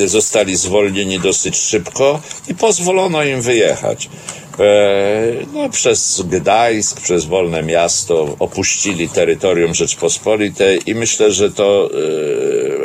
zostali zwolnieni dosyć szybko i pozwolono im wyjechać. E, no, przez Gdańsk, przez Wolne Miasto opuścili terytorium Rzeczpospolitej i myślę, że to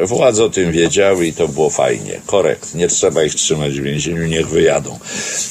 e, władze o tym wiedziały i to było fajnie, korekt. Nie trzeba ich trzymać w więzieniu, niech wyjadą.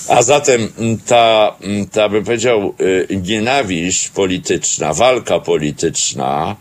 A zatem ta, ta bym powiedział, e, nienawiść polityczna, walka polityczna,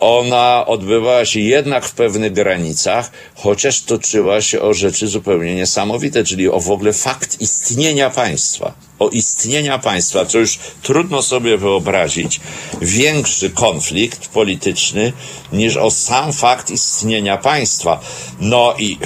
ona odbywała się jednak w pewnych granicach, chociaż toczyła się o rzeczy zupełnie niesamowite, czyli o w ogóle fakt istnienia państwa. O istnienia państwa, co już trudno sobie wyobrazić, większy konflikt polityczny niż o sam fakt istnienia państwa. No i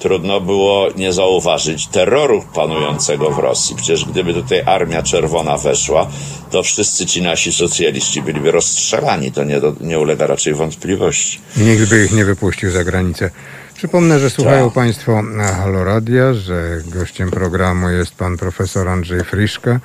trudno było nie zauważyć terroru panującego w Rosji. Przecież gdyby tutaj Armia Czerwona weszła, to wszyscy ci nasi socjaliści byliby rozstrzelani. To nie, nie ulega raczej wątpliwości. Nikt by ich nie wypuścił za granicę. Przypomnę, że słuchają tak. Państwo Halo Radia, że gościem programu jest pan profesor Andrzej Friszka,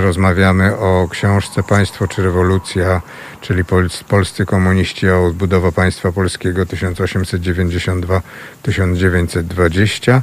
rozmawiamy o książce Państwo czy rewolucja, czyli polscy komuniści o odbudowa państwa polskiego 1892-1920.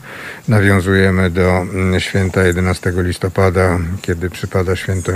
Nawiązujemy do mm, święta 11 listopada, kiedy przypada święto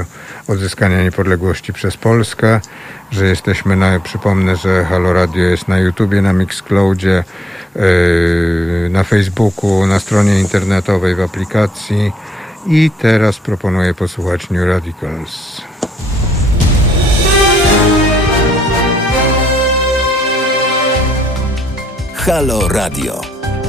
odzyskania niepodległości przez Polskę, że jesteśmy na, przypomnę, że Halo Radio jest na YouTubie, na Mixcloudzie, yy, na Facebooku, na stronie internetowej, w aplikacji i teraz proponuję posłuchać New Radicals. Halo Radio.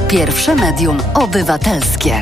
Pierwsze medium obywatelskie.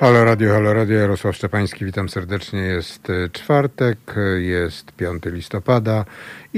Halo Radio, Halo Radio, Jarosław Szczepański, witam serdecznie. Jest e, czwartek, jest 5 listopada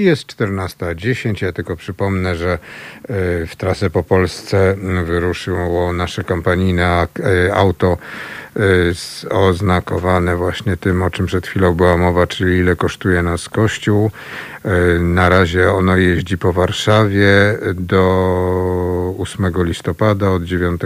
i jest 14.10. Ja tylko przypomnę, że e, w trasę po Polsce wyruszyło nasze kampanijne e, auto oznakowane właśnie tym, o czym przed chwilą była mowa, czyli ile kosztuje nas kościół. Na razie ono jeździ po Warszawie do 8 listopada, od 9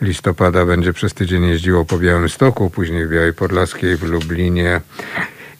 listopada będzie przez tydzień jeździło po Białymstoku, później w Białej Podlaskiej, w Lublinie.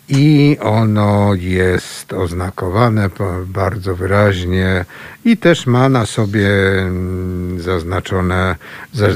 I ono jest oznakowane bardzo wyraźnie i też ma na sobie mm, zaznaczone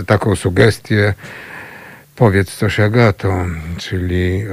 taką sugestię, Powiedz coś Agato, czyli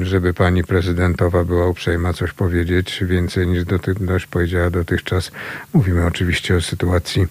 żeby pani prezydentowa była uprzejma coś powiedzieć więcej niż dotychczas powiedziała dotychczas. Mówimy oczywiście o sytuacji,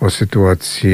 o sytuacji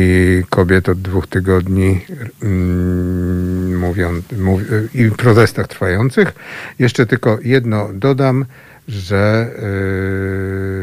kobiet od dwóch tygodni mówią, mów, i protestach trwających. Jeszcze tylko jedno dodam że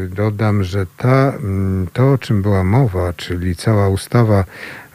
yy, dodam, że ta, mm, to, o czym była mowa, czyli cała ustawa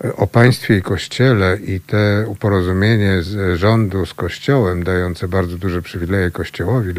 e, o państwie i kościele i te uporozumienie z rządu z kościołem, dające bardzo duże przywileje kościołowi,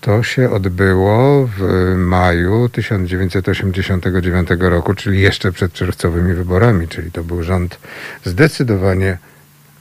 to się odbyło w maju 1989 roku, czyli jeszcze przed czerwcowymi wyborami, czyli to był rząd zdecydowanie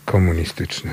komunistyczny.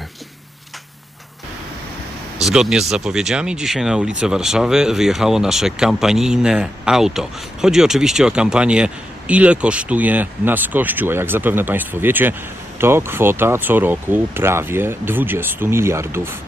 Zgodnie z zapowiedziami dzisiaj na ulicę Warszawy wyjechało nasze kampanijne auto. Chodzi oczywiście o kampanię Ile kosztuje nas Kościół? A jak zapewne Państwo wiecie, to kwota co roku prawie 20 miliardów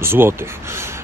złotych.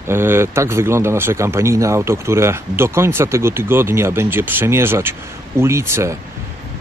E, tak wygląda nasze kampanijne auto, które do końca tego tygodnia będzie przemierzać ulice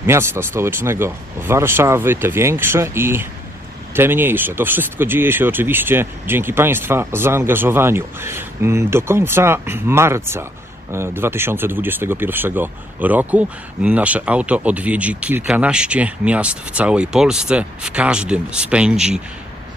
miasta stołecznego Warszawy, te większe i te mniejsze. To wszystko dzieje się oczywiście dzięki Państwa zaangażowaniu. Mm, do końca marca 2021 e, roku nasze auto odwiedzi kilkanaście miast w całej Polsce. W każdym spędzi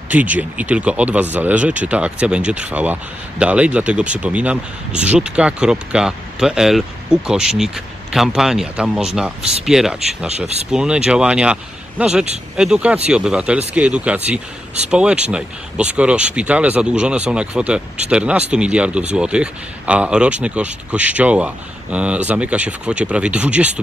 tydzień i tylko od Was zależy, czy ta akcja będzie trwała dalej. Dlatego przypominam zrzutka.pl ukośnik kampania. Tam można wspierać nasze wspólne działania na rzecz edukacji obywatelskiej, edukacji społecznej. Bo skoro szpitale zadłużone są na kwotę 14 miliardów złotych, a roczny koszt kościoła e, zamyka się w kwocie prawie 20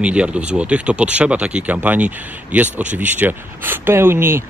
miliardów złotych, to potrzeba takiej kampanii jest oczywiście w pełni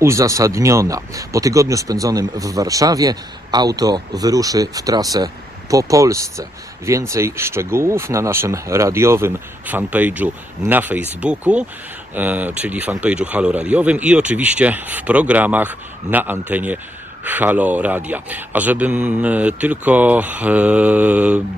uzasadniona. Po tygodniu spędzonym w Warszawie auto wyruszy w trasę po Polsce. Więcej szczegółów na naszym radiowym fanpage'u na Facebooku, e, czyli fanpage'u Halo Radiowym i oczywiście w programach na antenie Halo Radia. A żebym e, tylko e,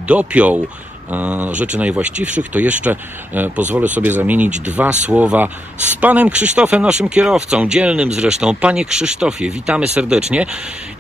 dopiął rzeczy najwłaściwszych, to jeszcze pozwolę sobie zamienić dwa słowa z panem Krzysztofem, naszym kierowcą, dzielnym zresztą. Panie Krzysztofie, witamy serdecznie.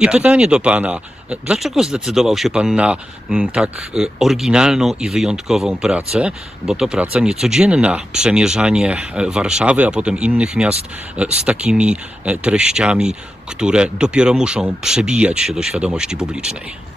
I pytanie do pana. Dlaczego zdecydował się Pan na mm, tak y, oryginalną i wyjątkową pracę? Bo to praca niecodzienna, przemierzanie e, Warszawy, a potem innych miast e, z takimi e, treściami, które dopiero muszą przebijać się do świadomości publicznej.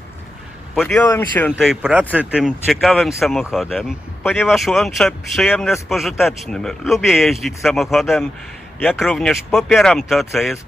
Podjąłem się tej pracy tym ciekawym samochodem, ponieważ łączę przyjemne z pożytecznym. Lubię jeździć samochodem, jak również popieram to, co jest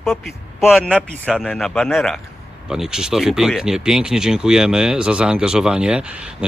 napisane na banerach. Panie Krzysztofie, pięknie, pięknie dziękujemy za zaangażowanie.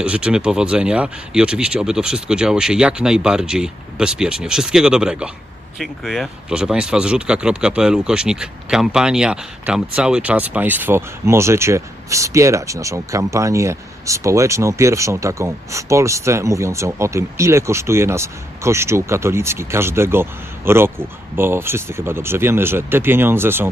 Życzymy powodzenia i oczywiście, oby to wszystko działo się jak najbardziej bezpiecznie. Wszystkiego dobrego. Dziękuję. Proszę Państwa, zrzutka.pl ukośnik kampania. Tam cały czas Państwo możecie wspierać naszą kampanię społeczną, pierwszą taką w Polsce, mówiącą o tym, ile kosztuje nas Kościół katolicki każdego roku, bo wszyscy chyba dobrze wiemy, że te pieniądze są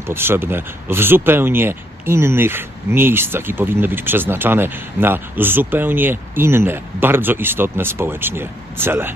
potrzebne w zupełnie innych miejscach i powinny być przeznaczane na zupełnie inne, bardzo istotne społecznie cele.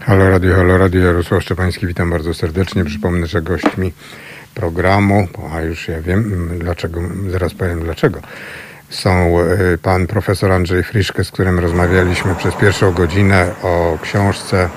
Halo Radio, Halo Radio, Jarosław Szczepański, witam bardzo serdecznie. Przypomnę, że gośćmi programu, a już ja wiem dlaczego, zaraz powiem dlaczego, są e, pan profesor Andrzej Friszke, z którym rozmawialiśmy przez pierwszą godzinę o książce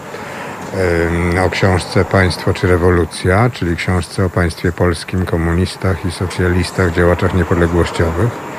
o książce Państwo czy rewolucja, czyli książce o państwie polskim, komunistach i socjalistach, działaczach niepodległościowych.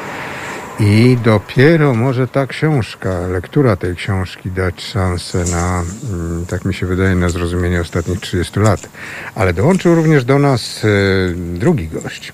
I dopiero może ta książka, lektura tej książki dać szansę na, mm, tak mi się wydaje, na zrozumienie ostatnich 30 lat. Ale dołączył również do nas e, drugi gość.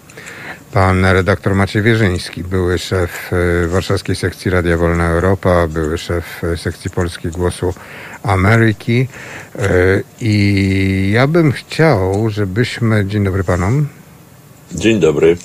Pan redaktor Maciej Wierzyński, były szef e, warszawskiej sekcji Radia Wolna Europa, były szef e, sekcji polskiej Głosu Ameryki. I ja bym chciał, żebyśmy. Dzień dobry panom. Dzień dobry.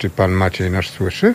Czy pan Maciej nas słyszy?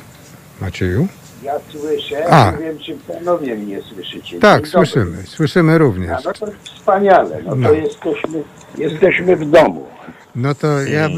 Macieju? Ja słyszę, A. nie wiem, czy panowie mnie słyszycie. Tak, Dzień słyszymy. Dobry. Słyszymy również. A, no to wspaniale. No, no. to jesteśmy, jesteśmy w domu. No to ja,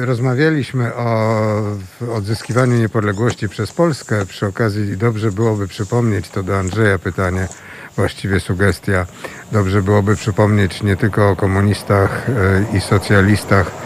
rozmawialiśmy o odzyskiwaniu niepodległości przez Polskę. Przy okazji dobrze byłoby przypomnieć to do Andrzeja pytanie, właściwie sugestia. Dobrze byłoby przypomnieć nie tylko o komunistach e, i socjalistach,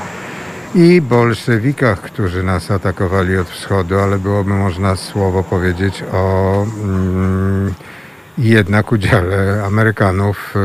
i bolszewikach, którzy nas atakowali od wschodu, ale byłoby można słowo powiedzieć o mm, jednak udziale Amerykanów y,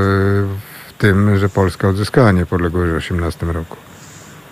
w tym, że Polska odzyskała niepodległość w 18 roku.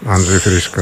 Andrzej Fryszko.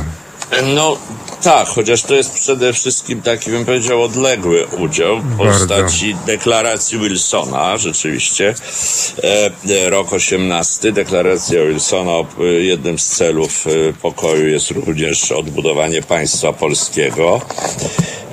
No tak, chociaż to jest przede wszystkim taki, bym powiedział, odległy udział w postaci deklaracji Wilsona, rzeczywiście. E, e rok 18, deklaracja Wilsona, jednym z celów e, pokoju jest również odbudowanie państwa polskiego.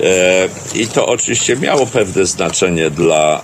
E, I to oczywiście miało pewne znaczenie dla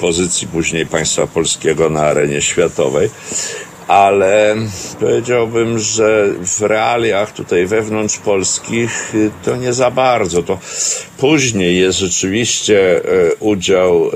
pozycji później państwa polskiego na arenie światowej ale powiedziałbym, że w realiach tutaj wewnątrz polskich y, to nie za bardzo. To później jest rzeczywiście e, udział e,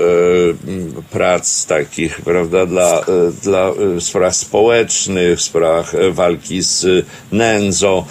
prac takich, prawda, dla, e, dla spraw społecznych, spraw walki z nędzą,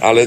ale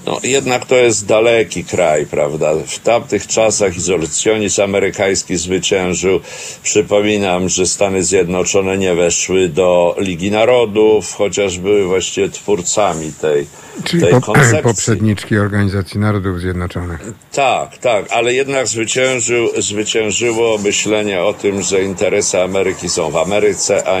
no, jednak to jest daleki kraj, prawda. W tamtych czasach izolacjonizm amerykański zwyciężył. Przypominam, że Stany Zjednoczone nie weszły do Ligi Narodów, chociaż były właściwie twórcami tej, Czyli tej po, poprzedniczki Organizacji Narodów Zjednoczonych. Tak, tak, ale jednak zwyciężył, zwyciężyło myślenie o tym, że interesy Ameryki są w Ameryce, a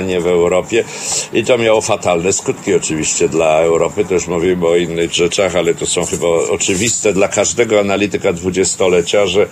nie w Europie i to miało fatalne skutki oczywiście dla Europy, też mówimy o innych rzeczach, ale to są chyba oczywiste dla każdego analityka dwudziestolecia, że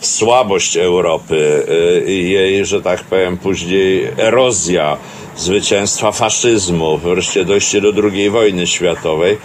słabość Europy y, i jej, że tak powiem, później erozja zwycięstwa faszyzmu, wreszcie dojście do II wojny światowej,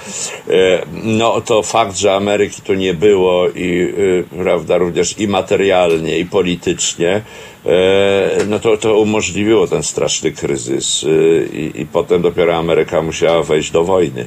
no to fakt, że Ameryki tu nie było i e, prawda, również i materialnie, i politycznie, e, no to, to umożliwiło ten straszny kryzys I, i potem dopiero Ameryka musiała wejść do wojny.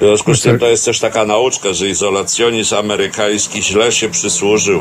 W związku z tym to jest też taka nauczka, że izolacjonizm amerykański źle się przysłużył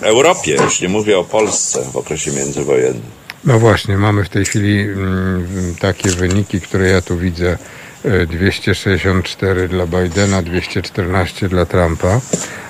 Europie, już nie mówię o Polsce w okresie międzywojennym. No właśnie, mamy w tej chwili mm, takie wyniki, które ja tu widzę. 264 e, dla Bidena, 214 dla Trumpa.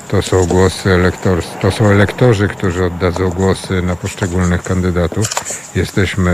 To są głosy elektors, to są elektorzy, którzy oddadzą głosy na poszczególnych kandydatów. Jesteśmy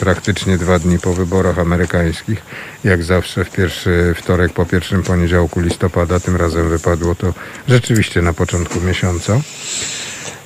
praktycznie dwa dni po wyborach amerykańskich. Jak zawsze w pierwszy wtorek po pierwszym poniedziałku listopada, tym razem wypadło to rzeczywiście na początku miesiąca.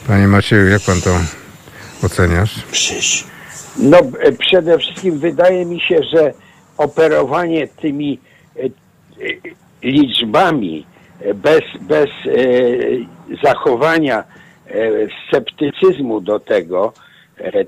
Panie Macieju, jak pan to oceniasz? No e, przede wszystkim wydaje mi się, że operowanie tymi e, e, liczbami bez, bez zachowania sceptycyzmu do tego,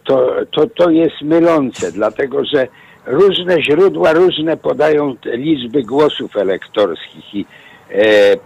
to, to, to jest mylące, dlatego że różne źródła różne podają liczby głosów elektorskich i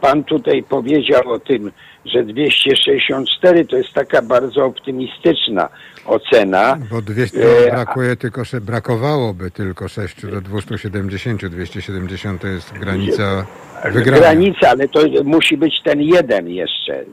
pan tutaj powiedział o tym że 264 to jest taka bardzo optymistyczna ocena. Bo 200 E, brakuje tylko, że brakowałoby tylko 6 do 270. 270 to jest granica wygrania. Granica, ale to musi być ten jeden jeszcze.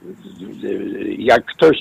Jak ktoś,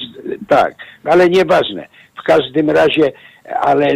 tak, ale nieważne. W każdym razie, ale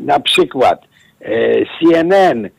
na przykład e, CNN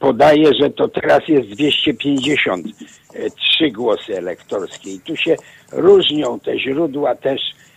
podaje, że to teraz jest 253 głosy elektorskie i tu się różnią te źródła też e, e,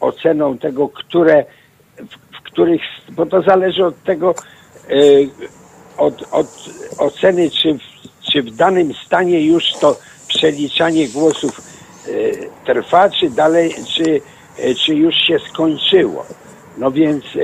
oceną tego, które, w, których, bo to zależy od tego, e, od, od oceny, czy w, czy w danym stanie już to przeliczanie głosów e, trwa, czy dalej, czy, e, czy już się skończyło. No więc e,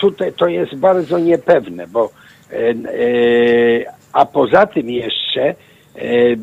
tutaj to jest bardzo niepewne, bo e, e, a poza tym jeszcze, e,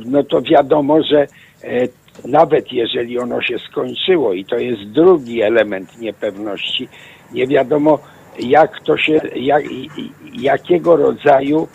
no to wiadomo, że e, nawet jeżeli ono się skończyło i to jest drugi element niepewności, nie wiadomo jak to się, jak, jakiego rodzaju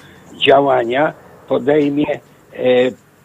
działania podejmie e,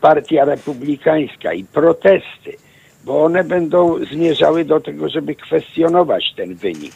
partia republikańska i protesty, bo one będą zmierzały do tego, żeby kwestionować ten wynik.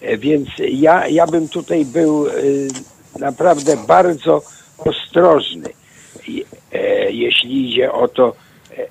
E, Więc ja, ja bym tutaj był e, naprawdę bardzo ostrożny, jeśli idzie o to,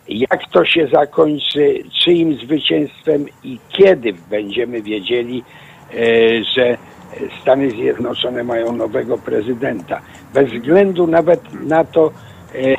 jak to się zakończy, czyim zwycięstwem i kiedy będziemy wiedzieli, e, że Stany Zjednoczone mają nowego prezydenta. Bez względu nawet na to, e,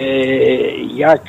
jak,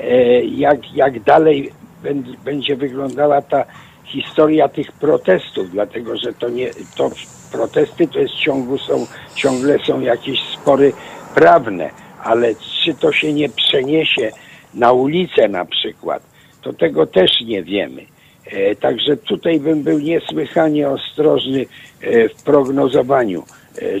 e, jak, jak dalej będ- będzie wyglądała ta historia tych protestów, dlatego że to nie, to protesty to jest ciągu są, ciągle są jakieś spory prawne, ale czy to się nie przeniesie na ulicę na przykład, to tego też nie wiemy. E, Także tutaj bym był niesłychanie ostrożny e, w prognozowaniu e,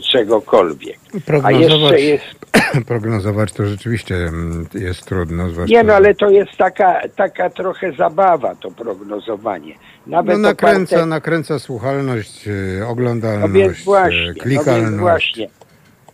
czegokolwiek. A Prognozować, jeszcze jest prognozować to rzeczywiście mm, jest trudno. Zwłaszcza, Nie, no ale to jest taka, taka trochę zabawa, to prognozowanie. Nawet no, nakręca, oparte- nakręca słuchalność, y, No oglądalność, więc y, właśnie, no klikalność. więc właśnie.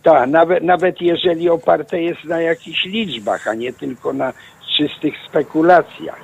Tak, nawet, nawet jeżeli oparte jest na jakichś liczbach, a nie tylko na czystych spekulacjach,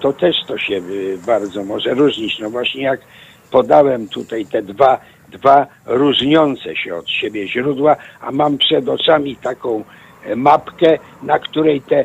to też to się y, bardzo może różnić. No właśnie jak podałem tutaj te dwa, dwa różniące się od siebie źródła, a mam przed oczami taką e, mapkę, na której te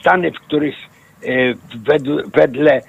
stany, w których e, wedle, wedle,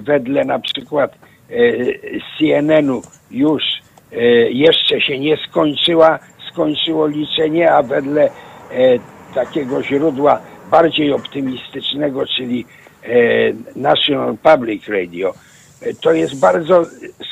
wedle na przykład e, CNN-u już jeszcze się nie skończyła, skończyło liczenie, a wedle e, takiego źródła bardziej optymistycznego, czyli e, National Public Radio, e, to jest bardzo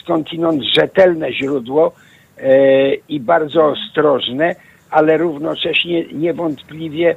skądinąd rzetelne źródło i bardzo ostrożne, ale równocześnie niewątpliwie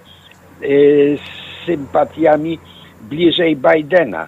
z sympatiami bliżej Bidena.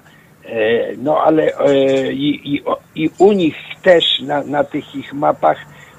No ale i, i, i u nich też na, na tych ich mapach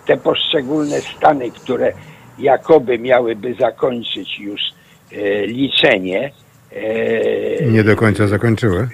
te poszczególne stany, które jakoby miałyby zakończyć już e, liczenie. e, Nie do końca zakończyły.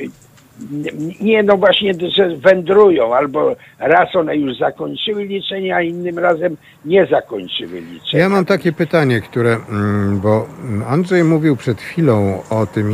nie- no właśnie, że wędrują, albo raz one już zakończyły liczenie, a innym razem nie zakończyły liczenia. Ja mam takie pytanie, które, mm, bo Andrzej mówił przed chwilą o tym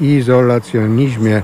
izolacjonizmie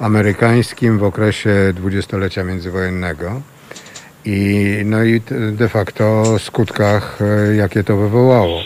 amerykańskim w okresie dwudziestolecia międzywojennego i no i de facto skutkach, e, jakie to wywołało.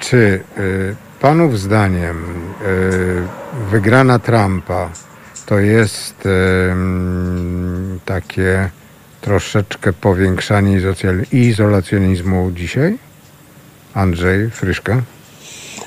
Czy y, panów zdaniem y, wygrana Trumpa to jest takie troszeczkę powiększanie izolacjonizmu dzisiaj? Andrzej Fryszka?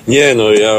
Nie, no ja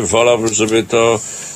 wolałbym, żeby to e,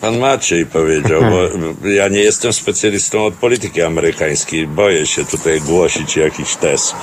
pan Maciej powiedział, bo ja nie jestem specjalistą od polityki amerykańskiej. Boję się tutaj głosić jakiś test.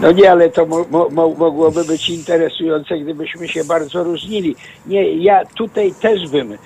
No nie, ale to mo, mo, mogłoby być interesujące, gdybyśmy się bardzo różnili. Nie, ja tutaj też bym e,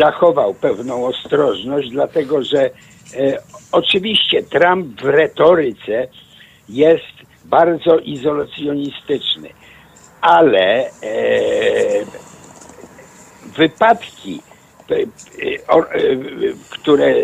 zachował pewną ostrożność, dlatego że e, oczywiście Trump w retoryce jest bardzo izolacjonistyczny, ale e, wypadki, e, e, e, które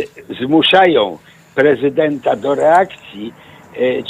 zmuszają prezydenta do reakcji,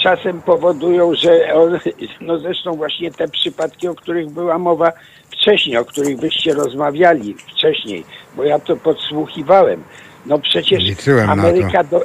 czasem powodują, że on, no zresztą właśnie te przypadki, o których była mowa wcześniej, o których byście rozmawiali wcześniej, bo ja to podsłuchiwałem. No przecież Liczyłem. Ameryka do,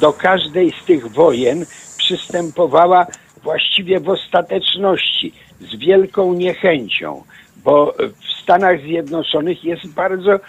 do każdej z tych wojen przystępowała właściwie w ostateczności z wielką niechęcią, bo w Stanach Zjednoczonych jest bardzo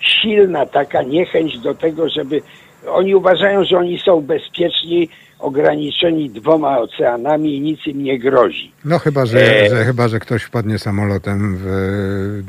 silna taka niechęć do tego, żeby oni uważają, że oni są bezpieczni, ograniczeni dwoma oceanami i nic im nie grozi. No chyba, że, E. że, chyba, że ktoś wpadnie samolotem w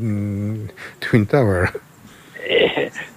mm, Twin Tower.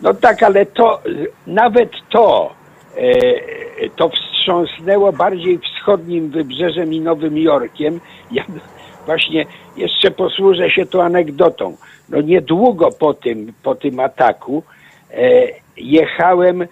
No tak, ale to nawet to e, to wstrząsnęło bardziej wschodnim wybrzeżem i Nowym Jorkiem. Ja właśnie jeszcze posłużę się tą anegdotą. No niedługo po tym, po tym ataku e, jechałem e,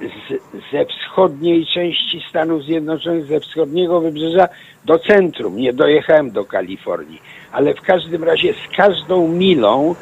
z, ze wschodniej części Stanów Zjednoczonych, ze wschodniego wybrzeża do centrum. Nie dojechałem do Kalifornii, ale w każdym razie z każdą milą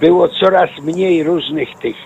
było coraz mniej różnych tych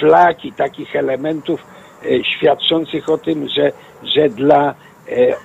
flag i takich elementów e, świadczących o tym, że, że dla e,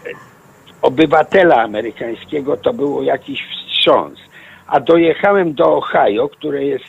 obywatela amerykańskiego to było jakiś wstrząs. A dojechałem do Ohio, które jest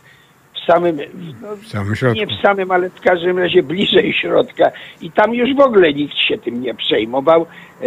w samym, no, W samym nie w samym, ale w każdym razie bliżej środka i tam już w ogóle nikt się tym nie przejmował. E,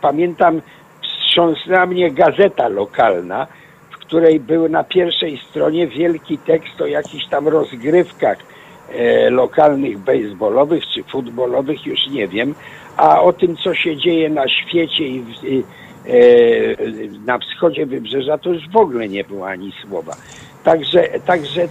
pamiętam, wstrząsnęła mnie gazeta lokalna, w której był na pierwszej stronie wielki tekst o jakichś tam rozgrywkach e, lokalnych baseballowych czy futbolowych, już nie wiem, a o tym, co się dzieje na świecie i, w, i e, na wschodzie wybrzeża, to już w ogóle nie było ani słowa. Także, także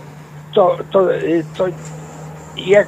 to, to, y, to jak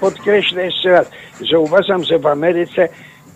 podkreślę jeszcze raz, że uważam, że w Ameryce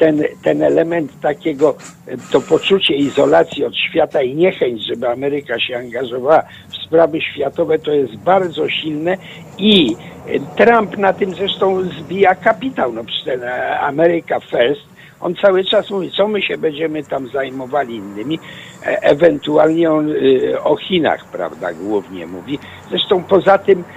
ten, ten element takiego, y, to poczucie izolacji od świata i niechęć, żeby Ameryka się angażowała w sprawy światowe, to jest bardzo silne i y, Trump na tym zresztą zbija kapitał. No przecież ten e, America First, on cały czas mówi, co my się będziemy tam zajmowali innymi. E, ewentualnie on y, o Chinach, prawda, głównie mówi. Zresztą poza tym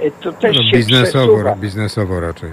e, to też No, się biznesowo, przesuwa. biznesowo raczej.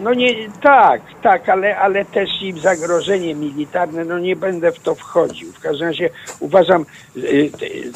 No nie, tak, tak, ale, ale też i zagrożenie militarne, no nie będę w to wchodził. W każdym razie uważam, y,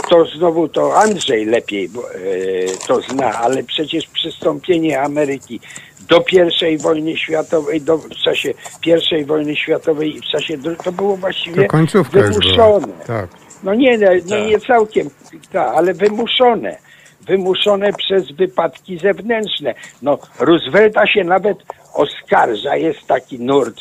to znowu to Andrzej lepiej y, to zna, ale przecież przystąpienie Ameryki do pierwszej wojny światowej, do, w czasie pierwszej wojny światowej i w czasie, to było właściwie To wymuszone. Tak. No nie, no, no Tak. nie całkiem, tak, ale wymuszone. Wymuszone przez wypadki zewnętrzne. No, Roosevelta się nawet oskarża, jest taki nurt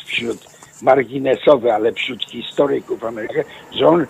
wśród marginesowy, ale wśród historyków Ameryki, że on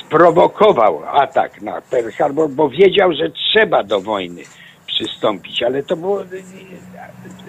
sprowokował atak na Pearl Harbor, bo wiedział, że trzeba do wojny przystąpić, ale to było,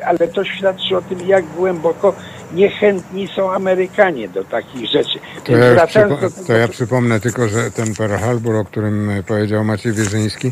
ale to świadczy o tym, jak głęboko niechętni są Amerykanie do takich rzeczy. To ja, Wracając przypo- tego, ja przypomnę tylko, że ten Pearl Harbor, o którym e, powiedział Maciej Wierzyński,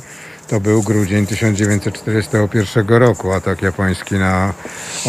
to był grudzień 1941 roku, atak japoński na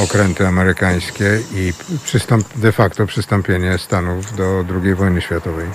okręty amerykańskie i przystąp, de facto przystąpienie Stanów do II wojny światowej.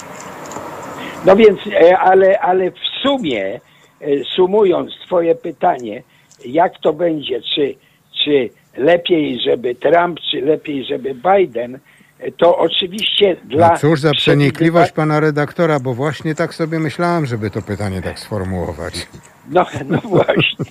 No więc, e, ale, ale w sumie, e, sumując Twoje pytanie, jak to będzie, czy, czy lepiej, żeby Trump, czy lepiej, żeby Biden, e, to oczywiście dla... No cóż za przenikliwość pana redaktora, bo właśnie tak sobie myślałem, żeby to pytanie tak sformułować. No, no właśnie.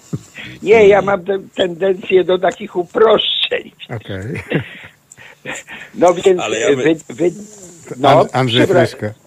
Nie, ja mam tendencję do takich uproszczeń. Okej. No więc... Ale ja by- wy, wy, no, Andrzej Fryszka.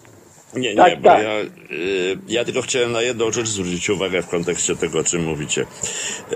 Nie, nie, Tak, bo tak. ja, y, ja tylko chciałem na jedną rzecz zwrócić uwagę w kontekście tego, o czym mówicie. Y,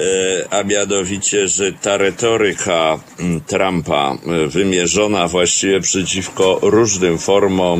a mianowicie, że ta retoryka mm, Trumpa y, wymierzona właściwie przeciwko różnym formom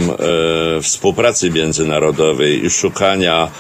współpracy międzynarodowej i szukania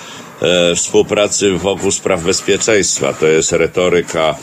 współpracy wokół spraw bezpieczeństwa, to jest retoryka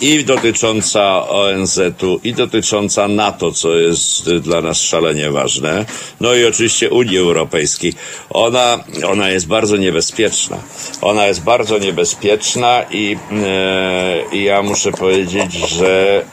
i dotycząca ONZ-u, i dotycząca NATO, co jest dla nas szalenie ważne, no i oczywiście Unii Europejskiej. Ona, ona jest bardzo niebezpieczna. Ona jest bardzo niebezpieczna i, e, i ja muszę powiedzieć, że,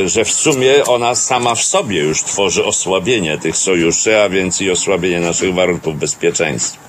e, że w sumie ona sama w sobie już tworzy osłabienie tych sojuszy, a więc i osłabienie naszych warunków bezpieczeństwa.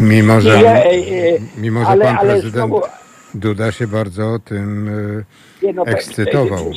Mimo, że, e, e, mimo, że ale- pan ale prezydent znowu- Duda się bardzo tym nie, no, ekscytował.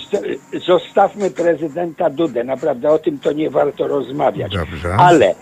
Zostawmy prezydenta Dudę, naprawdę o tym to nie warto rozmawiać. Dobrze. Ale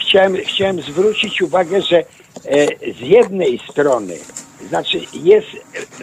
chciałem, chciałem zwrócić uwagę, że z jednej strony znaczy jest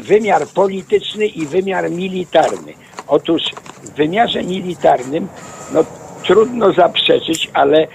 wymiar polityczny i wymiar militarny. Otóż w wymiarze militarnym no, trudno zaprzeczyć, ale e,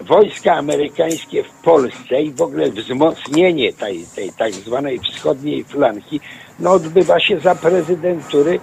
wojska amerykańskie w Polsce i w ogóle wzmocnienie tej, tej tak zwanej wschodniej flanki no, odbywa się za prezydentury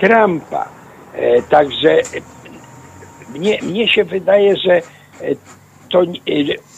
Trumpa. E, także mnie, mnie się wydaje, że e, to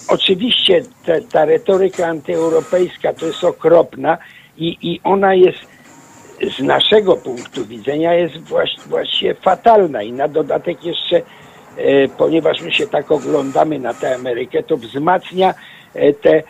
oczywiście ta, ta retoryka antyeuropejska to jest okropna i, i ona jest z naszego punktu widzenia jest właśnie fatalna i na dodatek jeszcze, e, ponieważ my się tak oglądamy na tę Amerykę, to wzmacnia e, te e,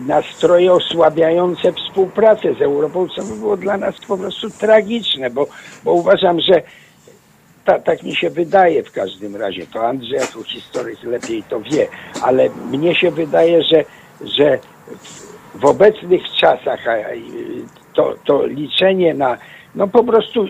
nastroje osłabiające współpracę z Europą, co by było dla nas po prostu tragiczne, bo, bo uważam, że ta, tak mi się wydaje w każdym razie, to Andrzej jako historyk lepiej to wie, ale mnie się wydaje, że, że w obecnych czasach to, to liczenie na, no po prostu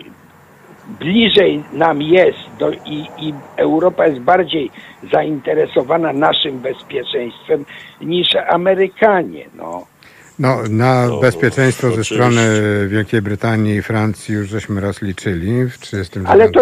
bliżej nam jest do, i, i Europa jest bardziej zainteresowana naszym bezpieczeństwem niż Amerykanie. No. No, na no, bezpieczeństwo ze strony Wielkiej Brytanii i Francji już żeśmy raz liczyli w 30 Ale to,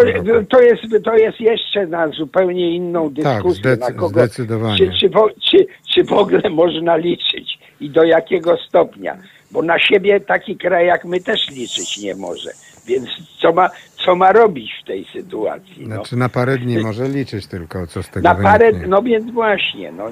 to, jest, to jest jeszcze na zupełnie inną tak, dyskusję. Tak, zdecy- na kogo, zdecydowanie. Czy, czy, czy, czy w ogóle można liczyć i do jakiego stopnia? Bo na siebie taki kraj jak my też liczyć nie może. Więc co ma, co ma robić w tej sytuacji? No. Znaczy na parę dni może liczyć tylko, co z tego Na wyniknie. parę, no więc właśnie, no,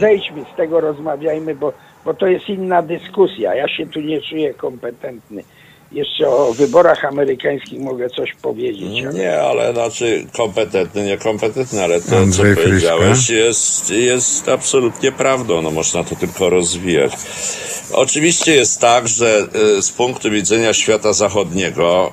zejdźmy z tego, rozmawiajmy, bo bo to jest inna dyskusja. Ja się tu nie czuję kompetentny. Jeszcze o wyborach amerykańskich mogę coś powiedzieć. Ale... Nie, ale znaczy kompetentny, niekompetentny, ale to, Andrzej co powiedziałeś, jest, jest absolutnie prawdą. No, można to tylko rozwijać. Oczywiście jest tak, że y, z punktu widzenia świata zachodniego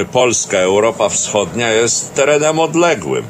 y, Polska, Europa Wschodnia jest terenem odległym.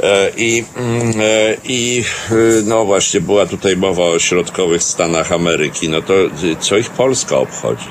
E, I, mm, e, I e, no właśnie była tutaj mowa o środkowych Stanach Ameryki. No to co ich Polska obchodzi?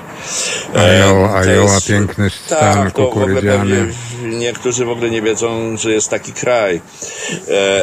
Iowa, Iowa piękny stan tak, kukurydziany. niektórzy w ogóle nie wiedzą, że jest taki kraj.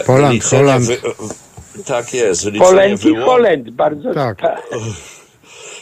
Poland, Holand. Wy, tak jest. Poland i Holend, bardzo tak. tak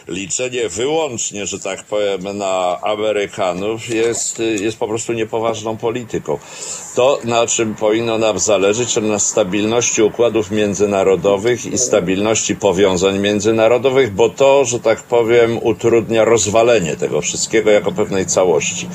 liczenie wyłącznie, że tak powiem, na Amerykanów jest, jest po prostu niepoważną polityką. To, na czym powinno nam zależeć, to na stabilności układów międzynarodowych i stabilności powiązań międzynarodowych, bo to, że tak powiem, utrudnia rozwalenie tego wszystkiego jako pewnej całości.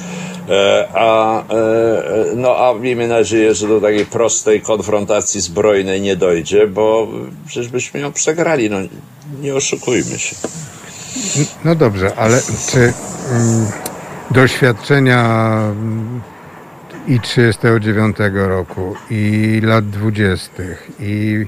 E, a, e, no, a miejmy nadzieję, że do takiej prostej konfrontacji zbrojnej nie dojdzie, bo przecież byśmy ją przegrali. No, nie oszukujmy się. No dobrze, ale czy mm, doświadczenia mm, i 39 roku, i lat 20., i,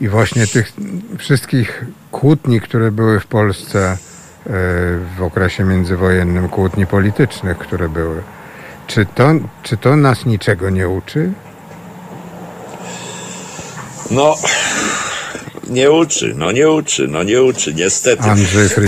i właśnie tych wszystkich kłótni, które były w Polsce e, w okresie międzywojennym, kłótni politycznych, które były, czy to, czy to nas niczego nie uczy? No, nie uczy, no nie uczy, no nie uczy, niestety.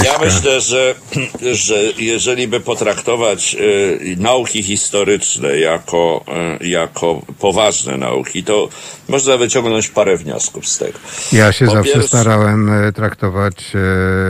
Ja myślę, że, że jeżeli by potraktować y, nauki historyczne jako, y, jako poważne nauki, to można wyciągnąć parę wniosków z tego. Ja się po zawsze pierwsze... starałem y, traktować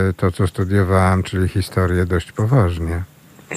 y, to, co studiowałem, czyli historię dość poważnie.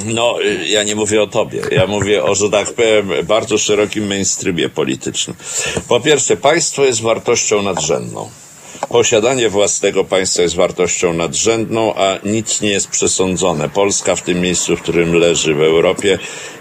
No, y, ja nie mówię o tobie. Ja mówię o, że tak powiem, bardzo szerokim mainstreamie politycznym. Po pierwsze, państwo jest wartością nadrzędną. Posiadanie własnego państwa jest wartością nadrzędną, a nic nie jest przesądzone. Polska w tym miejscu, w którym leży w Europie,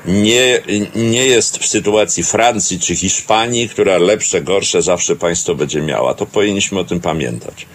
nie, nie jest w sytuacji Francji czy Hiszpanii, która lepsze, gorsze zawsze państwo będzie miała. To powinniśmy o tym pamiętać.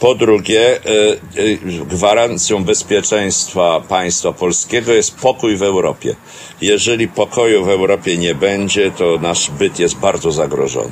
Po drugie, e, e, gwarancją bezpieczeństwa państwa polskiego jest pokój w Europie. Jeżeli pokoju w Europie nie będzie, to nasz byt jest bardzo zagrożony.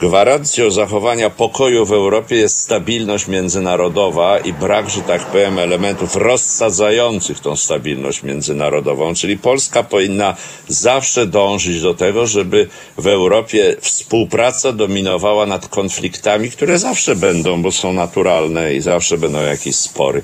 Gwarancją zachowania pokoju w Europie jest stabilność międzynarodowa i brak, że tak powiem, elementów rozsadzających tą stabilność międzynarodową, czyli Polska powinna zawsze dążyć do tego, żeby w Europie współpraca dominowała nad konfliktami, które zawsze będą, bo są naturalne i zawsze będą jakieś spory.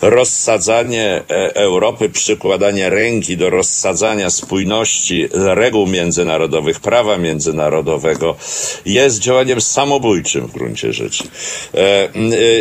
Rozsadzanie e, Europy, przykładanie ręki do rozsadzania spójności reguł międzynarodowych, prawa międzynarodowego jest działaniem samobójczym w gruncie rzeczy. E,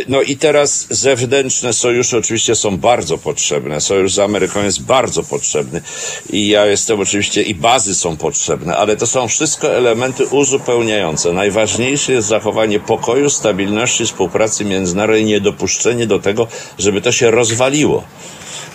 no i teraz zewnętrzne sojusze oczywiście są bardzo potrzebne. Sojusz z Ameryką jest bardzo potrzebny i ja jestem oczywiście i bazy są potrzebne, ale to są wszystko elementy uzupełniające. Najważniejsze jest zachowanie pokoju, stabilności, współpracy międzynarodowej, niedopuszczenie do tego, żeby to się rozwaliło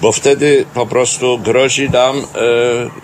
bo wtedy po prostu grozi nam e,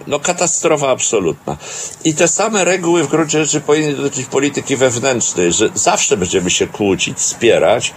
no, katastrofa absolutna. I te same reguły w gruncie rzeczy powinny dotyczyć polityki wewnętrznej, że zawsze będziemy się kłócić, wspierać,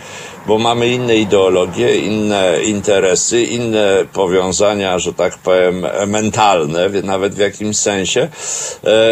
bo mamy inne ideologie, inne interesy, inne powiązania, że tak powiem, mentalne, nawet w jakimś sensie e,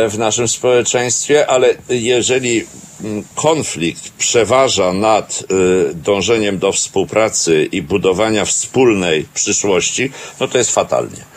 w naszym społeczeństwie, ale jeżeli konflikt przeważa nad y, dążeniem do współpracy i budowania wspólnej przyszłości, no to jest fatalnie.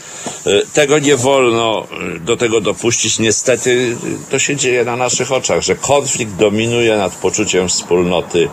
Y, tego nie wolno y, do tego dopuścić. Niestety to się dzieje na naszych oczach, że konflikt dominuje nad poczuciem wspólnoty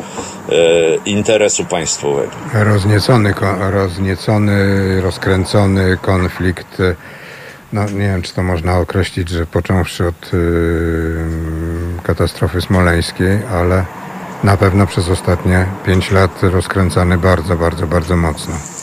interesu państwowego. Rozniecony, rozniecony rozkręcony konflikt no nie wiem, czy to można określić, że począwszy od katastrofy smoleńskiej, ale na pewno przez ostatnie pięć lat rozkręcany bardzo, bardzo, bardzo mocno.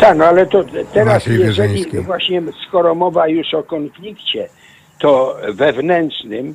Tak, no ale to teraz, jeżeli właśnie skoro mowa już o konflikcie, to wewnętrznym,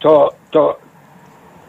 to, to,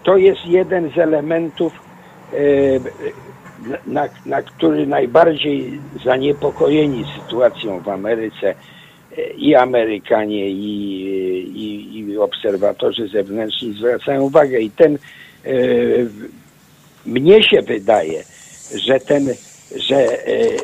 to jest jeden z elementów yy, na, na który najbardziej zaniepokojeni sytuacją w Ameryce e, i Amerykanie, i, i, i obserwatorzy zewnętrzni zwracają uwagę. I ten, e, mnie się wydaje, że ten, że e, e,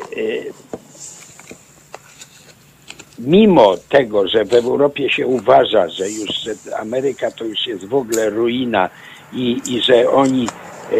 mimo tego, że w Europie się uważa, że już że Ameryka to już jest w ogóle ruina i, i że oni e,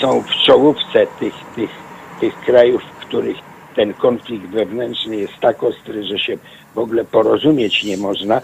są w czołówce tych, tych, tych krajów, w których ten konflikt wewnętrzny jest tak ostry, że się w ogóle porozumieć nie można,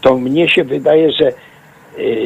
to mnie się wydaje, że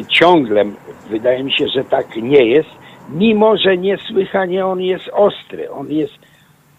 ciągle, wydaje mi się, że tak nie jest, mimo że niesłychanie on jest ostry. On jest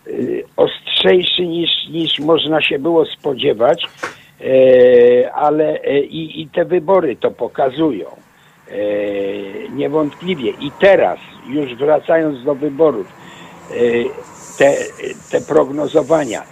y, ostrzejszy niż, niż można się było spodziewać, y, ale i, i te wybory to pokazują. Niewątpliwie. I teraz już wracając do wyborów, e, te, te prognozowania. E,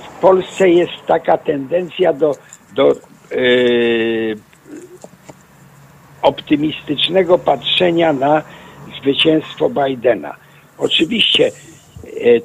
w Polsce jest taka tendencja do, do yy, optymistycznego patrzenia na zwycięstwo Bidena. Oczywiście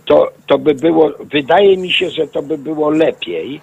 to, to by było, wydaje mi się, że to by było lepiej,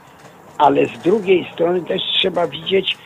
ale z drugiej strony też trzeba widzieć,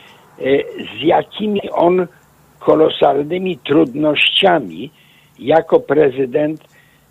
z jakimi on kolosalnymi trudnościami jako prezydent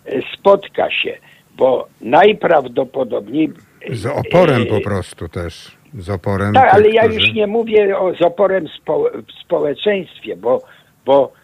e, spotka się, bo najprawdopodobniej. Z oporem e, po prostu też. Z oporem. Tak, ale ja już nie mówię o, z oporem spo, w społeczeństwie, bo, bo e,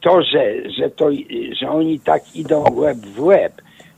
to, że, że, to, że oni tak idą łeb w łeb,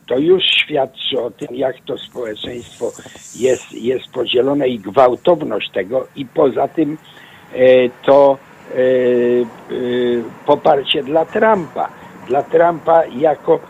to już świadczy o tym, jak to społeczeństwo jest, jest podzielone i gwałtowność tego, i poza tym e, to E, e, poparcie dla Trumpa. Dla Trumpa jako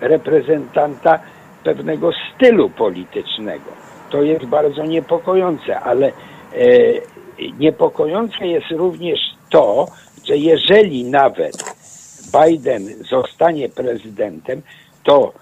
reprezentanta pewnego stylu politycznego. To jest bardzo niepokojące, ale e, niepokojące jest również to, że jeżeli nawet Biden zostanie prezydentem, to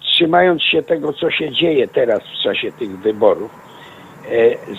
trzymając się tego, co się dzieje teraz w czasie tych wyborów,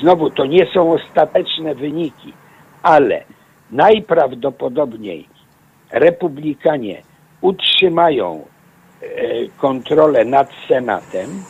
znowu to nie są ostateczne wyniki, ale najprawdopodobniej republikanie utrzymają e, kontrolę nad Senatem.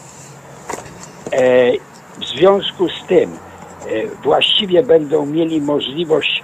E, w związku z tym e, właściwie będą mieli możliwość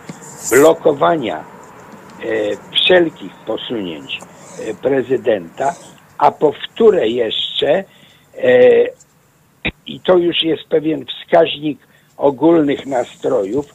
blokowania wszelkich posunięć prezydenta, a powtórę jeszcze, i to już jest pewien wskaźnik ogólnych nastrojów,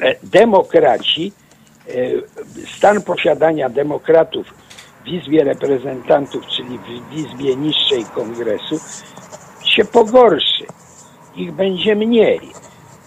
E, demokraci, e, stan posiadania demokratów w Izbie Reprezentantów, czyli w Izbie niższej Kongresu, się pogorszy. Ich będzie mniej.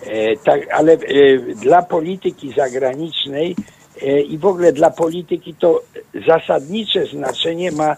E, tak, ale e, dla polityki zagranicznej e, i w ogóle dla polityki to zasadnicze znaczenie ma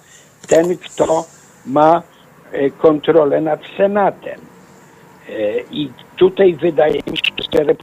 ten, kto ma kontrolę nad Senatem. I tutaj wydaje mi się, że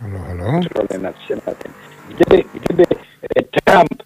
Halo, halo? kontrolę nad Senatem. Gdyby, gdyby Trump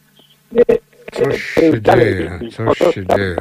Coś się dzieje, coś się dzieje.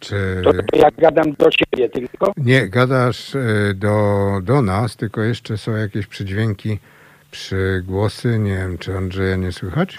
Czy... To, to ja gadam do siebie tylko. Nie, gadasz e, do, do nas, tylko jeszcze są jakieś przydźwięki, przygłosy. Nie wiem, czy Andrzeja nie słychać?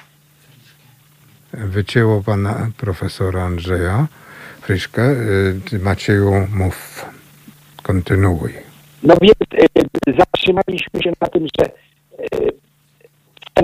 Wycięło pana profesora Andrzeja Fryszkę. E, Macieju, mów, kontynuuj. No więc e, zatrzymaliśmy się na tym, że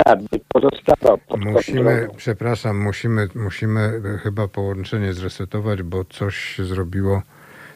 e, pozostawał pod Musimy, kontrolą. przepraszam, musimy, musimy chyba połączenie zresetować, bo coś się zrobiło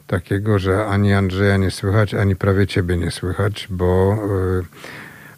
takiego, że ani Andrzeja nie słychać, ani prawie ciebie nie słychać, bo y,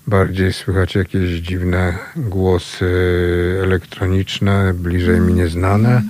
bardziej słychać jakieś dziwne głosy elektroniczne, bliżej mi nieznane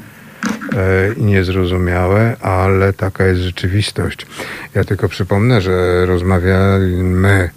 e, i niezrozumiałe, ale taka jest rzeczywistość. Ja tylko przypomnę, że rozmawiamy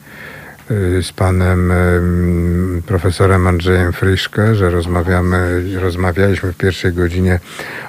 z panem em, profesorem Andrzejem Fryszkę, że rozmawiamy, rozmawialiśmy w pierwszej godzinie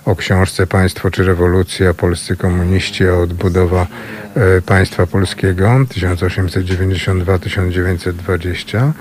o książce Państwo czy rewolucja, polscy komuniści, a odbudowa e, państwa polskiego 1892-1920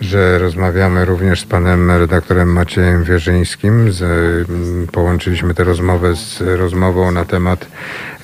że rozmawiamy również z panem redaktorem Maciejem Wierzyńskim. Z, mm, połączyliśmy tę rozmowę z rozmową na temat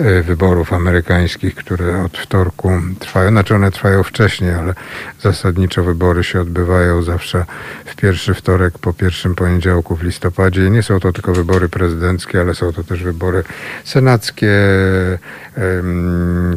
e, wyborów amerykańskich, które od wtorku trwają. Znaczy one trwają wcześniej, ale zasadniczo wybory się odbywają zawsze w pierwszy wtorek po pierwszym poniedziałku w listopadzie. I nie są to tylko wybory prezydenckie, ale są to też wybory senackie,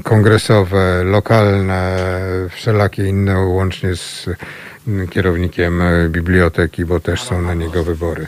kongresowe, lokalne, wszelakie inne, łącznie z kierownikiem e, biblioteki, bo też są na niego wybory.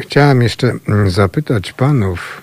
Chciałem jeszcze mm, zapytać panów.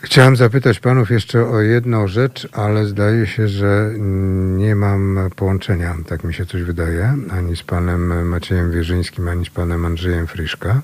Chciałem zapytać panów jeszcze o jedną rzecz, ale zdaje się, że nie mam połączenia, tak mi się coś wydaje, ani z panem Maciejem Wierzyńskim, ani z panem Andrzejem Fryszka.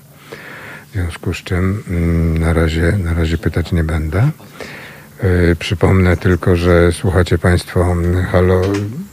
W związku z czym mm, na razie, na razie pytać nie będę. Yy, Przypomnę tylko, że słuchacie Państwo Halo,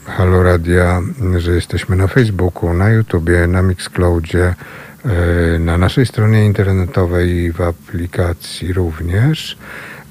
Halo Radia, że jesteśmy na Facebooku, na YouTubie, na Mixcloudzie, yy, na naszej stronie internetowej i w aplikacji również,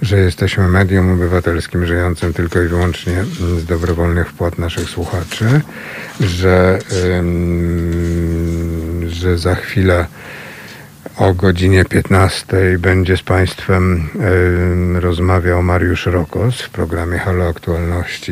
że jesteśmy medium obywatelskim żyjącym tylko i wyłącznie z dobrowolnych wpłat naszych słuchaczy, że, że za chwilę o godzinie 15 będzie z Państwem em, rozmawiał Mariusz Rokos w programie Halo Aktualności,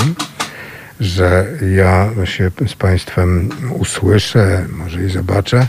że ja się z Państwem usłyszę, może i zobaczę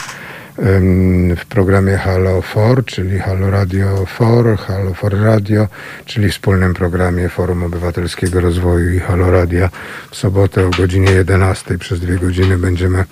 w programie Halo For, czyli Halo Radio For, Halo For Radio, czyli wspólnym programie Forum Obywatelskiego Rozwoju i Halo Radia. W sobotę o godzinie 11 przez dwie godziny będziemy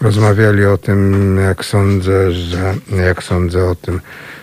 rozmawiali o tym, jak sądzę, że jak sądzę o tym,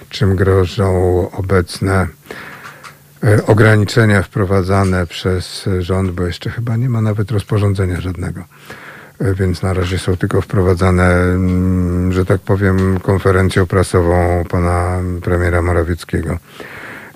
czym grożą obecne e, ograniczenia wprowadzane przez rząd, bo jeszcze chyba nie ma nawet rozporządzenia żadnego. E, Więc na razie są tylko wprowadzane, mm, że tak powiem, konferencją prasową pana premiera Morawieckiego,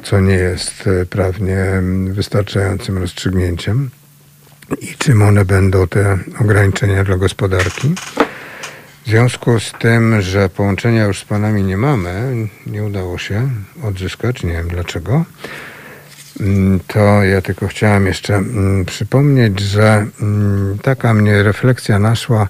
co nie jest e, prawnie mm, wystarczającym rozstrzygnięciem. I czym one będą, te ograniczenia dla gospodarki? W związku z tym, że połączenia już z panami nie mamy, nie udało się odzyskać, nie wiem dlaczego, mm, to ja tylko chciałem jeszcze mm, przypomnieć, że mm, taka mnie refleksja naszła,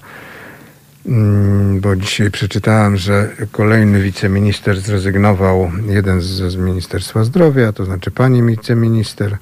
bo dzisiaj przeczytałem, że kolejny wiceminister zrezygnował, jeden z, z Ministerstwa Zdrowia, to znaczy pani wiceminister,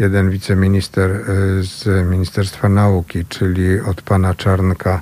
jeden wiceminister y, z Ministerstwa Nauki, czyli od pana Czarnka,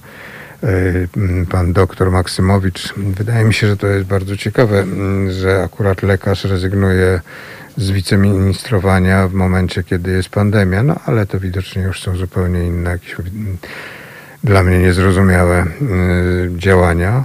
m, pan doktor Maksymowicz. Wydaje mi się, że to jest bardzo ciekawe, że akurat lekarz rezygnuje z wiceministrowania w momencie, kiedy jest pandemia, no ale to widocznie już są zupełnie inne, jakieś dla mnie niezrozumiałe działania.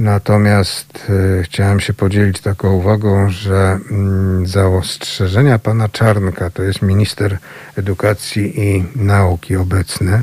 Natomiast y, chciałem się podzielić taką uwagą, że mm, zaostrzeżenia pana Czarnka, to jest minister edukacji i nauki obecny,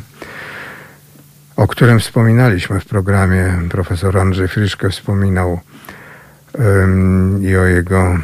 o którym wspominaliśmy w programie. Profesor Andrzej Friszke wspominał i o jego,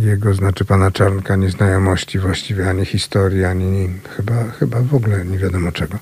jego, znaczy pana Czarnka, nieznajomości właściwie ani historii, ani chyba, chyba w ogóle nie wiadomo czego.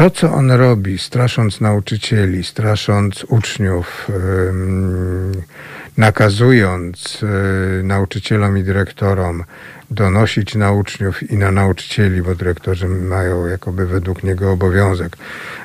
To, co on robi, strasząc nauczycieli, strasząc uczniów, nakazując nauczycielom i dyrektorom, donosić na uczniów i na nauczycieli, bo dyrektorzy mają jakoby według niego obowiązek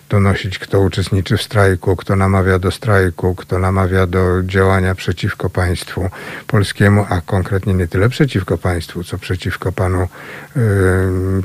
donosić, kto uczestniczy w strajku, kto namawia do strajku, kto namawia do działania przeciwko państwu polskiemu, a konkretnie nie tyle przeciwko państwu, co przeciwko panu yy,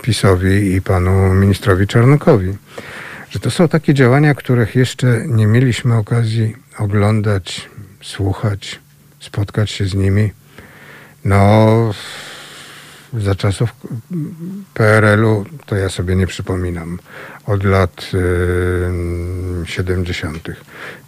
PiSowi i panu ministrowi Czarnokowi. Że to są takie działania, których jeszcze nie mieliśmy okazji oglądać, słuchać, spotkać się z nimi. No, za czasów PRL-u to ja sobie nie przypominam. Od lat y, 70.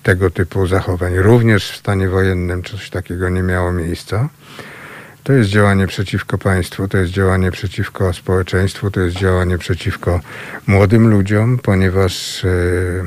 tego typu zachowań. Również w stanie wojennym coś takiego nie miało miejsca. To jest działanie przeciwko państwu, to jest działanie przeciwko społeczeństwu, to jest działanie przeciwko młodym ludziom, ponieważ y,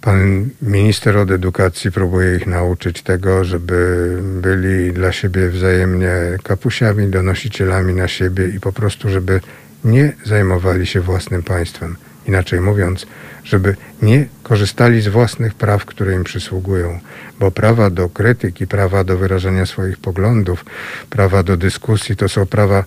Pan minister od edukacji próbuje ich nauczyć tego, żeby byli dla siebie wzajemnie kapusiami, donosicielami na siebie i po prostu, żeby nie zajmowali się własnym państwem. Inaczej mówiąc, żeby nie korzystali z własnych praw, które im przysługują, bo prawa do krytyki, prawa do wyrażania swoich poglądów, prawa do dyskusji to są prawa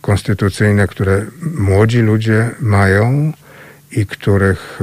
konstytucyjne, które młodzi ludzie mają i których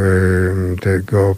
tego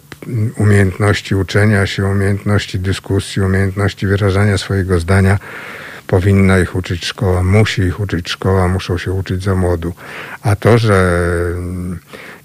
umiejętności uczenia się, umiejętności dyskusji, umiejętności wyrażania swojego zdania powinna ich uczyć szkoła, musi ich uczyć szkoła, muszą się uczyć za młodu. A to, że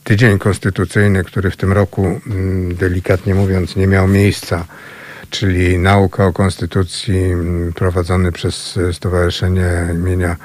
tydzień konstytucyjny, który w tym roku, delikatnie mówiąc, nie miał miejsca, czyli nauka o konstytucji prowadzony przez Stowarzyszenie imienia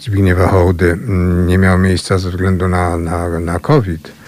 Zbigniewa Hołdy, nie miał miejsca ze względu na, na, na COVID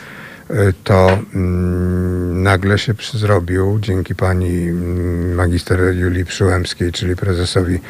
to mm, nagle się zrobił dzięki pani mm, magister Julii Przyłębskiej, czyli prezesowi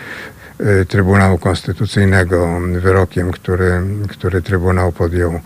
y, Trybunału Konstytucyjnego wyrokiem, który, który Trybunał podjął,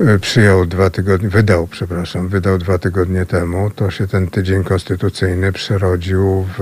y, przyjął dwa tygodnie, wydał, przepraszam, wydał dwa tygodnie temu, to się ten tydzień konstytucyjny przerodził w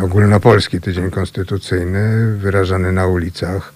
y, ogólnopolski tydzień konstytucyjny, wyrażany na ulicach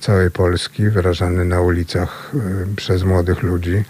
całej Polski, wyrażany na ulicach przez młodych ludzi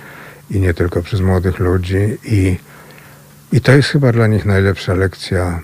i nie tylko przez młodych ludzi. I, i to jest chyba dla nich najlepsza lekcja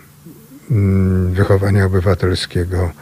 mm, wychowania obywatelskiego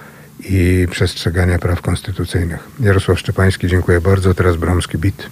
i przestrzegania praw konstytucyjnych. Jarosław Szczepański, dziękuję bardzo. Teraz Bromski Bit.